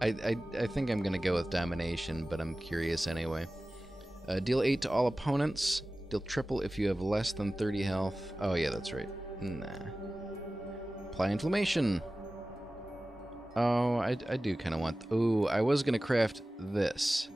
I. I, I, think I'm going to go with domination, but I'm curious anyway. Uh, deal 8 to all opponents. Deal triple if you have less than 30 health. Oh, yeah, that's right. Nah. Apply inflammation. Oh, I, I do kind of want... Ooh, I was going to craft this.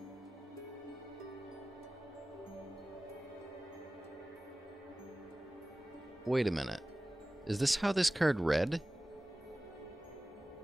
Wait a minute. Is this how this card read?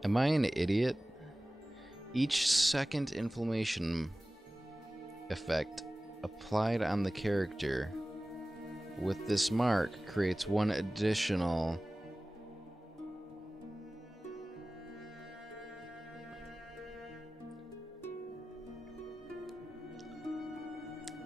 Am I an idiot? Each second inflammation effect applied on the character with this mark creates one additional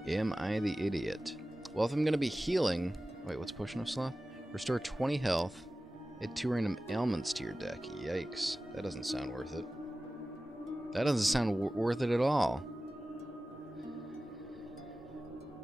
Am I the idiot? Well, if I'm going to be healing... Wait, what's Potion of Sloth? Restore 20 health. Add two random ailments to your deck. Yikes. That doesn't sound worth it. That doesn't sound worth it at all.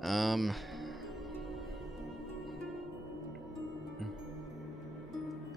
Um...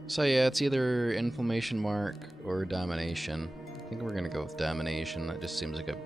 So yeah, it's either inflammation mark or domination. I think we're gonna go with domination. That just seems like a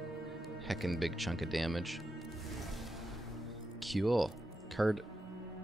heckin' big chunk of damage. Cool. Card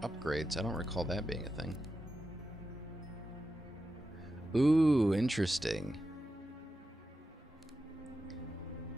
upgrades. I don't recall that being a thing. Ooh, interesting.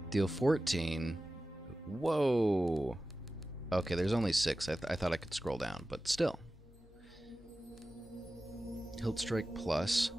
Deal 14. Whoa. Okay, there's only six. I, th I thought I could scroll down, but still. Hilt Strike Plus.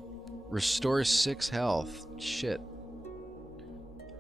Restores 6 health. Shit.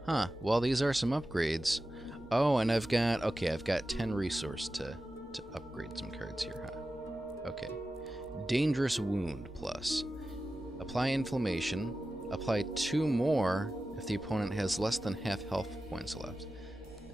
Huh. Well, these are some upgrades. Oh, and I've got... Okay, I've got 10 resource to, to upgrade some cards here, huh? Okay. Dangerous Wound Plus. Apply Inflammation. Apply two more if the opponent has less than half health points left.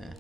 Eh.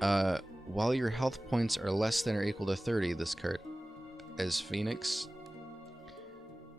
Uh, while your health points are less than or equal to 30, this card as Phoenix.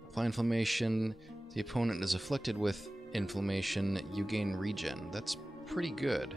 Apply inflammation. The opponent is afflicted with inflammation. You gain regen. That's pretty good.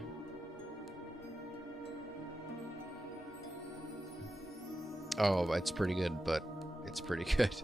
Oh, it's pretty good, but it's pretty good.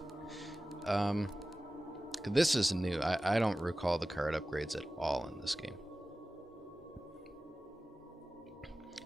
Um, this is new. I, I don't recall the card upgrades at all in this game.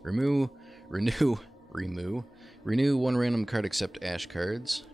Remove, renew, remove, renew one random card except ash cards.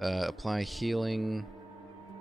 Uh, apply healing,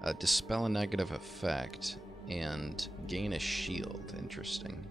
uh, dispel a negative effect, and gain a shield. Interesting.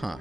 Huh.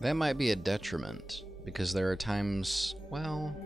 That might be a detriment, because there are times, well...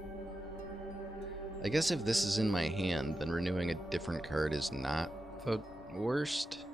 I guess if this is in my hand, then renewing a different card is not the worst.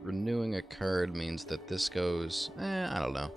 Renewing a card means that this goes... Eh, I don't know.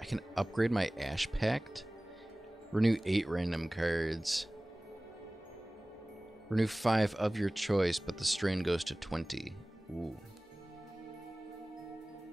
I can upgrade my Ash Pact? Renew 8 random cards. Renew 5 of your choice, but the strain goes to 20. Ooh.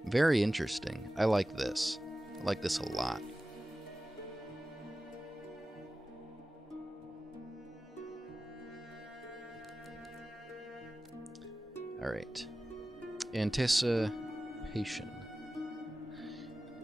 Very interesting. I like this. I like this a lot. Alright. Anticipation.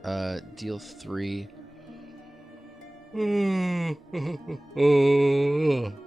Uh, deal 3.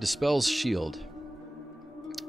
Dispels shield.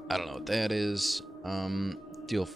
I don't know what that is. Um, deal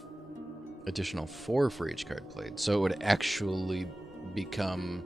additional four for each card played, so it would actually become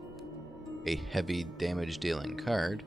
a heavy damage dealing card.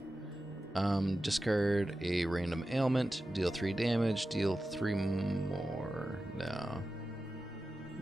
Um, discard a random ailment, deal three damage, deal three more. No,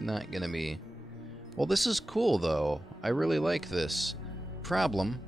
not gonna be. Well, this is cool though. I really like this. Problem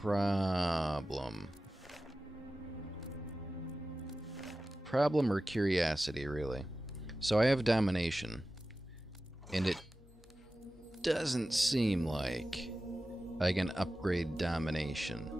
problem. Problem or curiosity, really. So I have domination. And it doesn't seem like I can upgrade domination.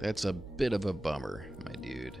That's a bit of a bummer, my dude.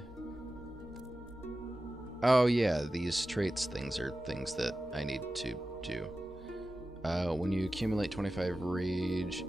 Oh yeah, these traits things are things that I need to do. Uh, when you accumulate 25 rage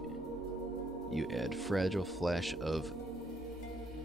you add Fragile Flash of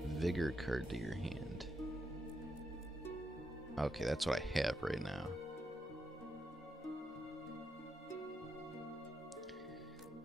Vigor card to your hand. Okay, that's what I have right now.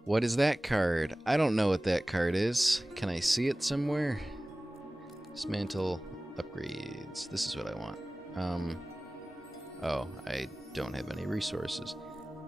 What is that card? I don't know what that card is. Can I see it somewhere? Dismantle upgrades. This is what I want. Um, oh, I don't have any resources.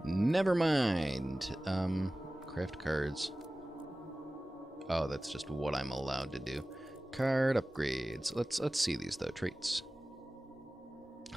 Never mind. Um, craft cards. Oh, that's just what I'm allowed to do. Card upgrades. Let's let's see these though. Traits.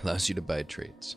Allows you to buy traits.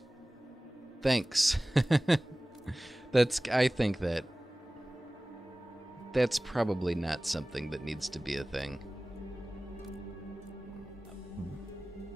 Thanks. that's I think that that's probably not something that needs to be a thing.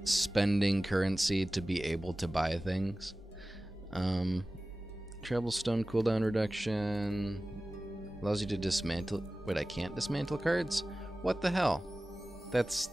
Spending currency to be able to buy things. Um, Travel Stone cooldown reduction, Allows you to dismantle... Wait, I can't dismantle cards? What the hell? That's...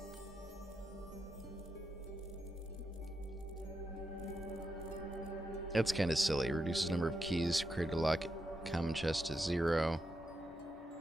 That's kind of silly. Reduces number of keys created to lock common chest to zero.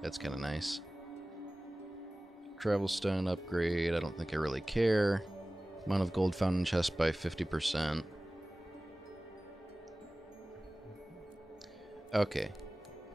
That's kind of nice. Travel stone upgrade. I don't think I really care. Amount of gold found in chest by 50%. Okay.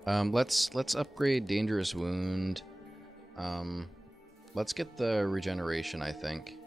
Um, let's let's upgrade dangerous wound. Um, let's get the regeneration. I think.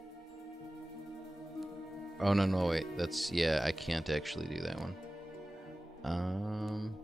Oh no no wait that's yeah I can't actually do that one. Um,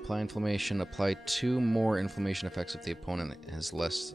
apply inflammation. Apply two more inflammation effects if the opponent has less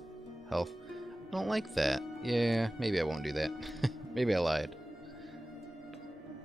health. I don't like that. Yeah, maybe I won't do that. maybe I lied.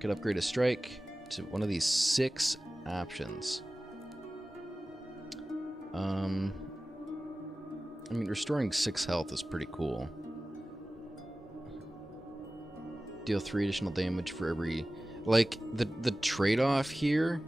Could upgrade a strike to one of these six options. Um, I mean, restoring six health is pretty cool. Deal three additional damage for every. Like the the trade-off here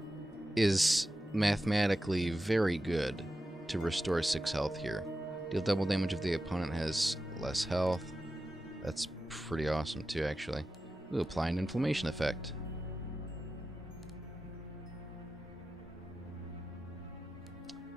is mathematically very good to restore six health here. Deal double damage if the opponent has less health. That's pretty awesome too, actually. Ooh, apply an inflammation effect.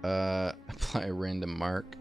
Uh, apply a random mark.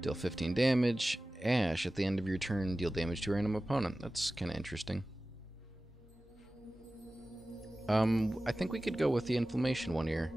Deal 15 damage. Ash, at the end of your turn, deal damage to a random opponent. That's kind of interesting. Um, I think we could go with the inflammation one here.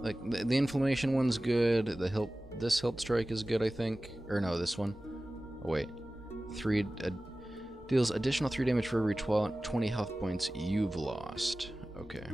Like, the, the inflammation one's good. The hilt, this hilt strike is good, I think. Or no, this one. Oh, wait. Three, uh, deals additional 3 damage for every 12, 20 health points you've lost. Okay.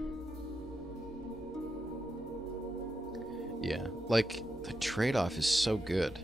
Yeah, like the trade-off is so good.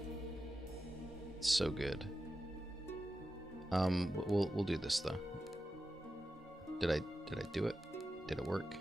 So good. Um, we'll we'll do this though. Did I did I do it? Did it work?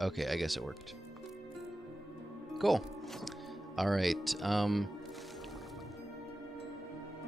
Okay, I guess it worked. Cool. All right. Um.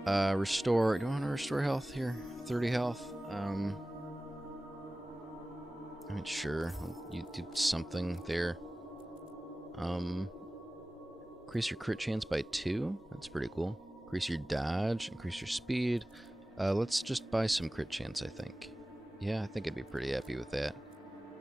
Uh, restore. Do I want to restore health here? 30 health. Um. I mean, sure. You do something there. Um, increase your crit chance by two. That's pretty cool. Increase your dodge. Increase your speed. Uh, let's just buy some crit chance. I think. Yeah, I think I'd be pretty happy with that.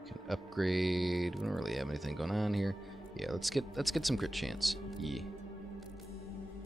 Can upgrade. We don't really have anything going on here. Yeah, let's get let's get some crit chance. Yeah.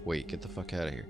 Wait, get the fuck out of here.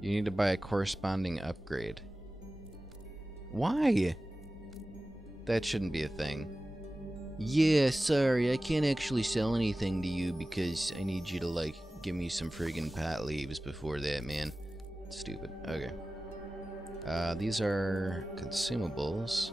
You need to buy a corresponding upgrade. Why? That shouldn't be a thing. Yeah, sorry, I can't actually sell anything to you because I need you to, like, give me some friggin' pot leaves before that, man. Stupid. Okay. Uh, these are consumables.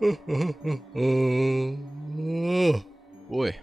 Boy.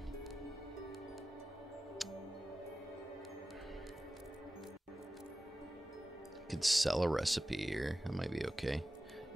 Could sell a recipe here. That might be okay.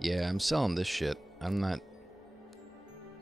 Yeah, I'm selling this shit. I'm not...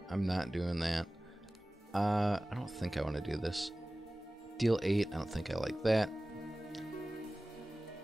I'm not doing that. Uh, I don't think I want to do this. Deal 8, I don't think I like that.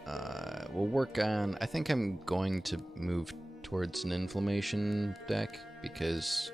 Uh, we'll work on... I think I'm going to move towards an inflammation deck, because...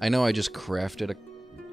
I know I just crafted a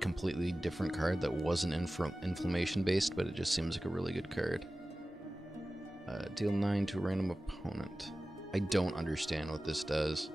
completely different card that wasn't inflammation based, but it just seems like a really good card. Uh, deal 9 to a random opponent. I don't understand what this does.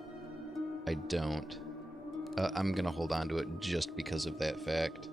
I don't. Uh, I'm gonna hold on to it just because of that fact.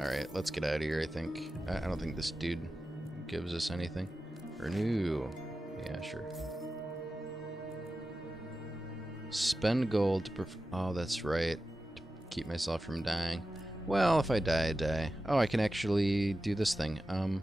Alright, let's get out of here, I think. I, I don't think this dude gives us anything. Renew. Yeah, sure. Spend gold to... oh, that's right. To keep myself from dying. Well, if I die, I die. Oh, I can actually do this thing. Um,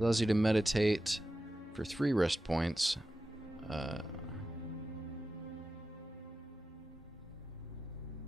allows you to meditate for three rest points. Uh,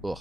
ugh.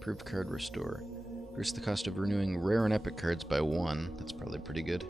Proof card restore. Reduce the cost of renewing rare and epic cards by one. That's probably pretty good.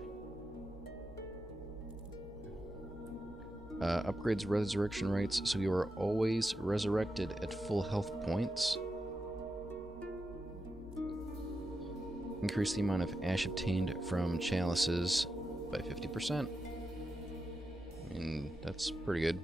Uh, upgrades resurrection rates, so you are always resurrected at full health points. Increase the amount of ash obtained from chalices by 50%. I mean, that's pretty good.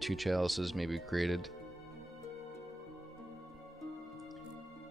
Two chalices maybe created.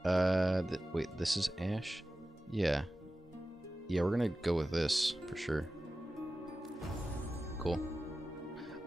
Uh, th wait, this is ash? Yeah. Yeah, we're gonna go with this, for sure. cool.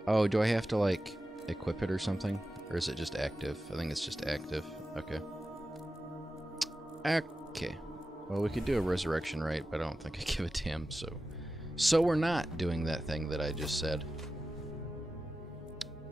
Oh, do I have to, like, equip it or something? Or is it just active? I think it's just active. Okay. Okay. Well, we could do a resurrection rite, but I don't think I give a damn, so... So we're not doing that thing that I just said.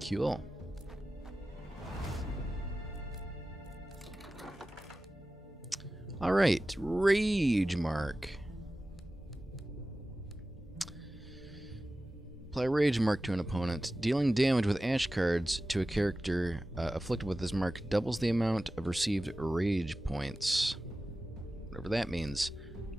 Cool. Alright, Rage Mark. Apply Rage Mark to an opponent. Dealing damage with Ash cards to a character uh, afflicted with this mark doubles the amount of received Rage points. Whatever that means.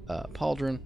Uh, Pauldron.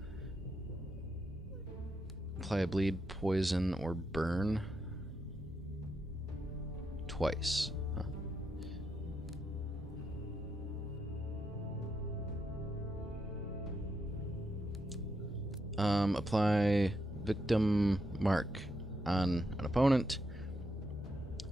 Apply a bleed, poison, or burn. Twice. Huh. Um, apply victim mark on an opponent.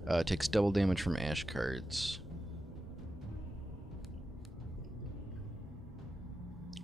Uh, takes double damage from ash cards.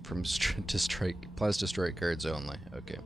From to strike, to strike cards only. Okay.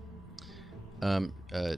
Um, uh,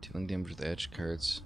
dealing damage with ash cards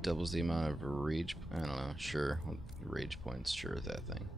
doubles the amount of rage. I don't know. Sure, rage points. Sure, that thing.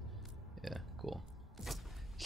Yeah, cool.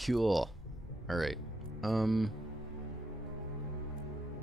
Cool. All right. Um.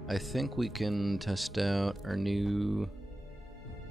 I think we can test out our new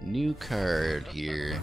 new card here.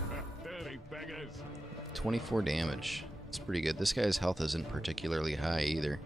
24 damage. It's pretty good. This guy's health isn't particularly high either.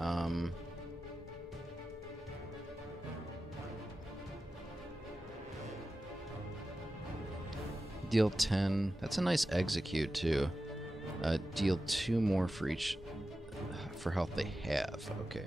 Um Deal 10. That's a nice execute too. Uh, deal two more for each for health they have. Okay.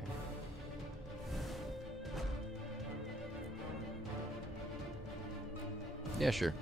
Yeah, sure.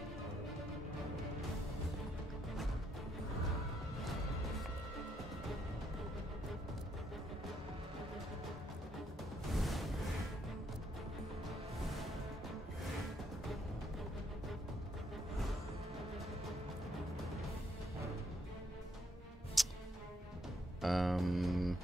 Um,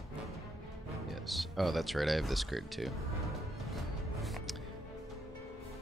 yes. Oh, that's right. I have this grid too.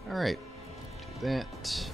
All right. That.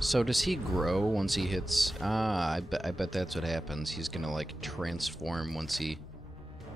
So does he grow once he hits? Ah, I bet, I bet that's what happens. He's gonna like transform once he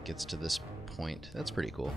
gets to this point. That's pretty cool.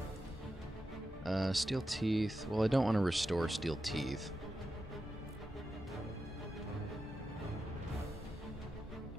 Uh, steel teeth. Well, I don't want to restore steel teeth.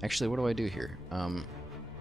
Actually, what do I do here? Um,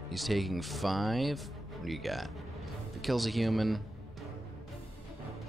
he's taking five. What do you got? If it kills a human.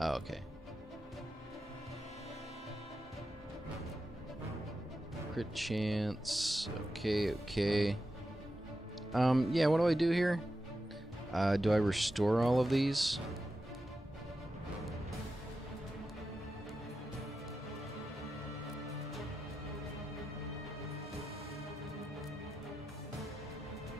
Oh, okay. Crit chance. Okay, okay. Um, yeah, what do I do here? Uh, do I restore all of these?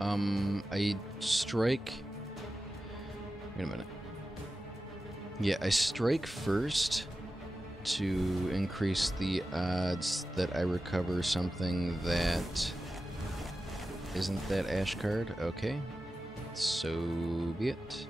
Um, I strike. Wait a minute. Yeah, I strike first to increase the odds that I recover something that isn't that ash card. Okay, so be it.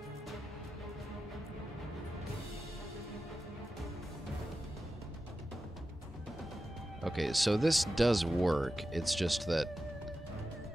Okay, so this does work. It's just that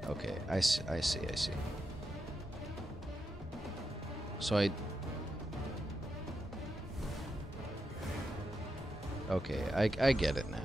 Okay, I see, I see, I see. So I... Okay, I, I get it now.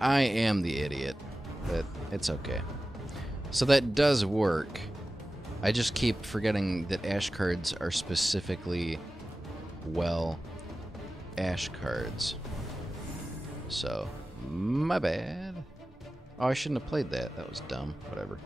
I am the idiot, but it's okay. So that does work. I just keep forgetting that ash cards are specifically, well, ash cards. So, my bad. Oh, I shouldn't have played that. That was dumb. Whatever.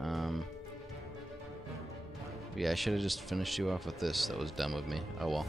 Um. Yeah, I should have just finished you off with this. That was dumb of me. Oh well.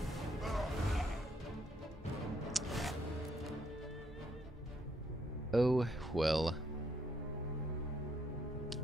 Oh well.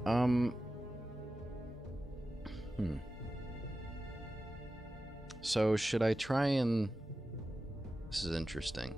Um. Hmm. So should I try and... This is interesting.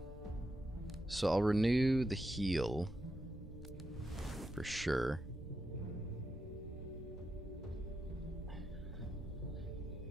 So I'll renew the heal. For sure.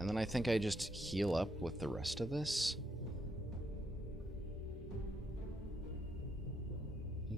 And then I think I just heal up with the rest of this.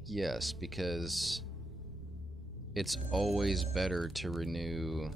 Yes, because it's always better to renew.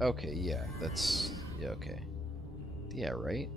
Okay, yeah, that's yeah, okay. Yeah, right?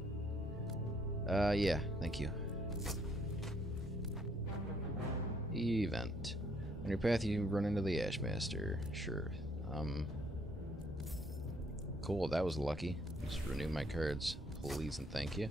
Uh yeah, thank you. Event. On your path you run into the Ashmaster. Sure. Um Cool, that was lucky. Just renew my cards. Please and thank you.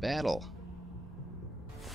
Battle.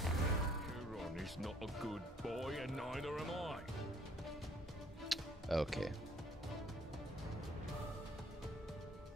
Huron is not a good boy, and neither am I. Okay.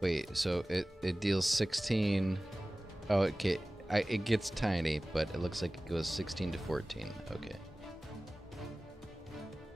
Wait, so it, it deals 16. Oh, okay. I, it gets tiny, but it looks like it goes 16 to 14. Okay.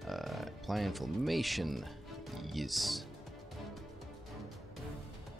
Uh, apply inflammation. Yes.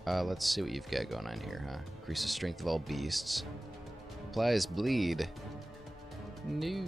Uh, let's see what you've got going on here, huh? Increases strength of all beasts. Applies bleed. No.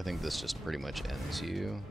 I think this just pretty much ends you.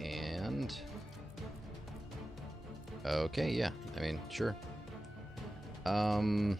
And... Okay, yeah. I mean, sure. Um...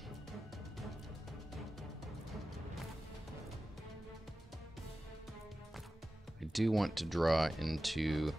I do want to draw into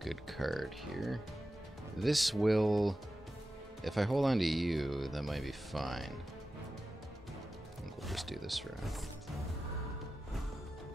good card here. This will... If I hold on to you, that might be fine. I think we'll just do this round.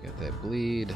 Get that bleed.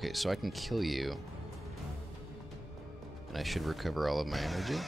Okay, so I can kill you. And I should recover all of my energy.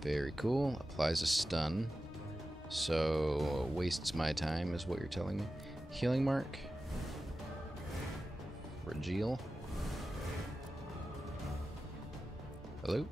Very cool. Applies a stun. So, wastes my time is what you're telling me. Healing mark. Fragile. Hello?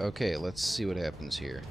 Okay, let's see what happens here.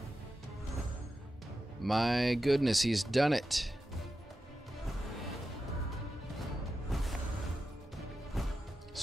My goodness, he's done it.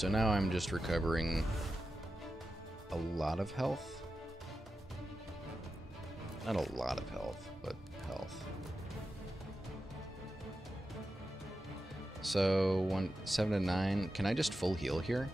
So now I'm just recovering a lot of health. Not a lot of health, but health. So one seven to nine. Can I just full heal here?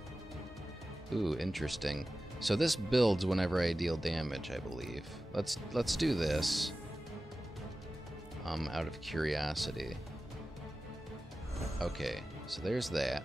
Ooh, interesting. So this builds whenever I deal damage, I believe. Let's let's do this. Um, out of curiosity. Okay, so there's that.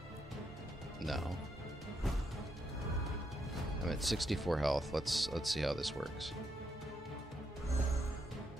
No. I'm at 64 health. Let's let's see how this works.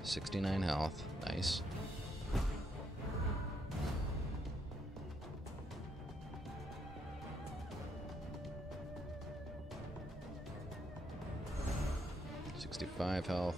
69 health. Nice. Sixty-five health.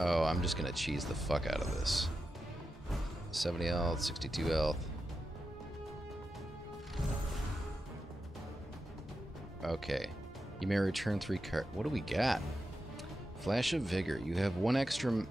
Oh, I'm just gonna cheese the fuck out of this. 70 health, 62 health. Okay. You may return three card. What do we got? Flash of Vigor. You have one extra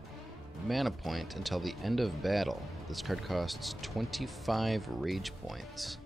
mana point until the end of battle. This card costs 25 rage points.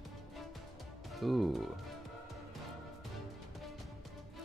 Ooh.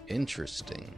Interesting.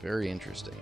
Very interesting.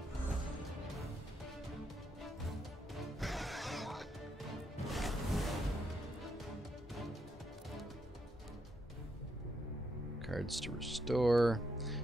Cards to restore.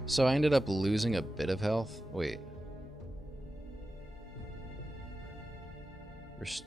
So I ended up losing a bit of health. Wait. Rest-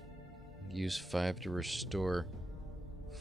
use 5 to restore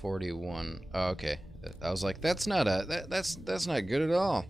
41. Oh, okay. I was like that's not a that, that's that's not good at all.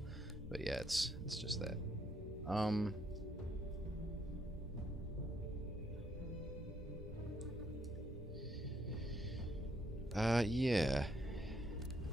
But yeah, it's it's just that. Um Uh yeah.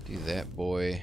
Do that boy.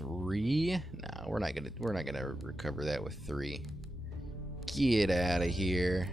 Three. No, we're not gonna we're not gonna recover that with three. Get out of here.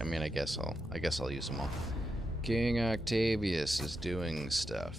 I mean, I guess I'll I guess I'll use them all. King Octavius is doing stuff.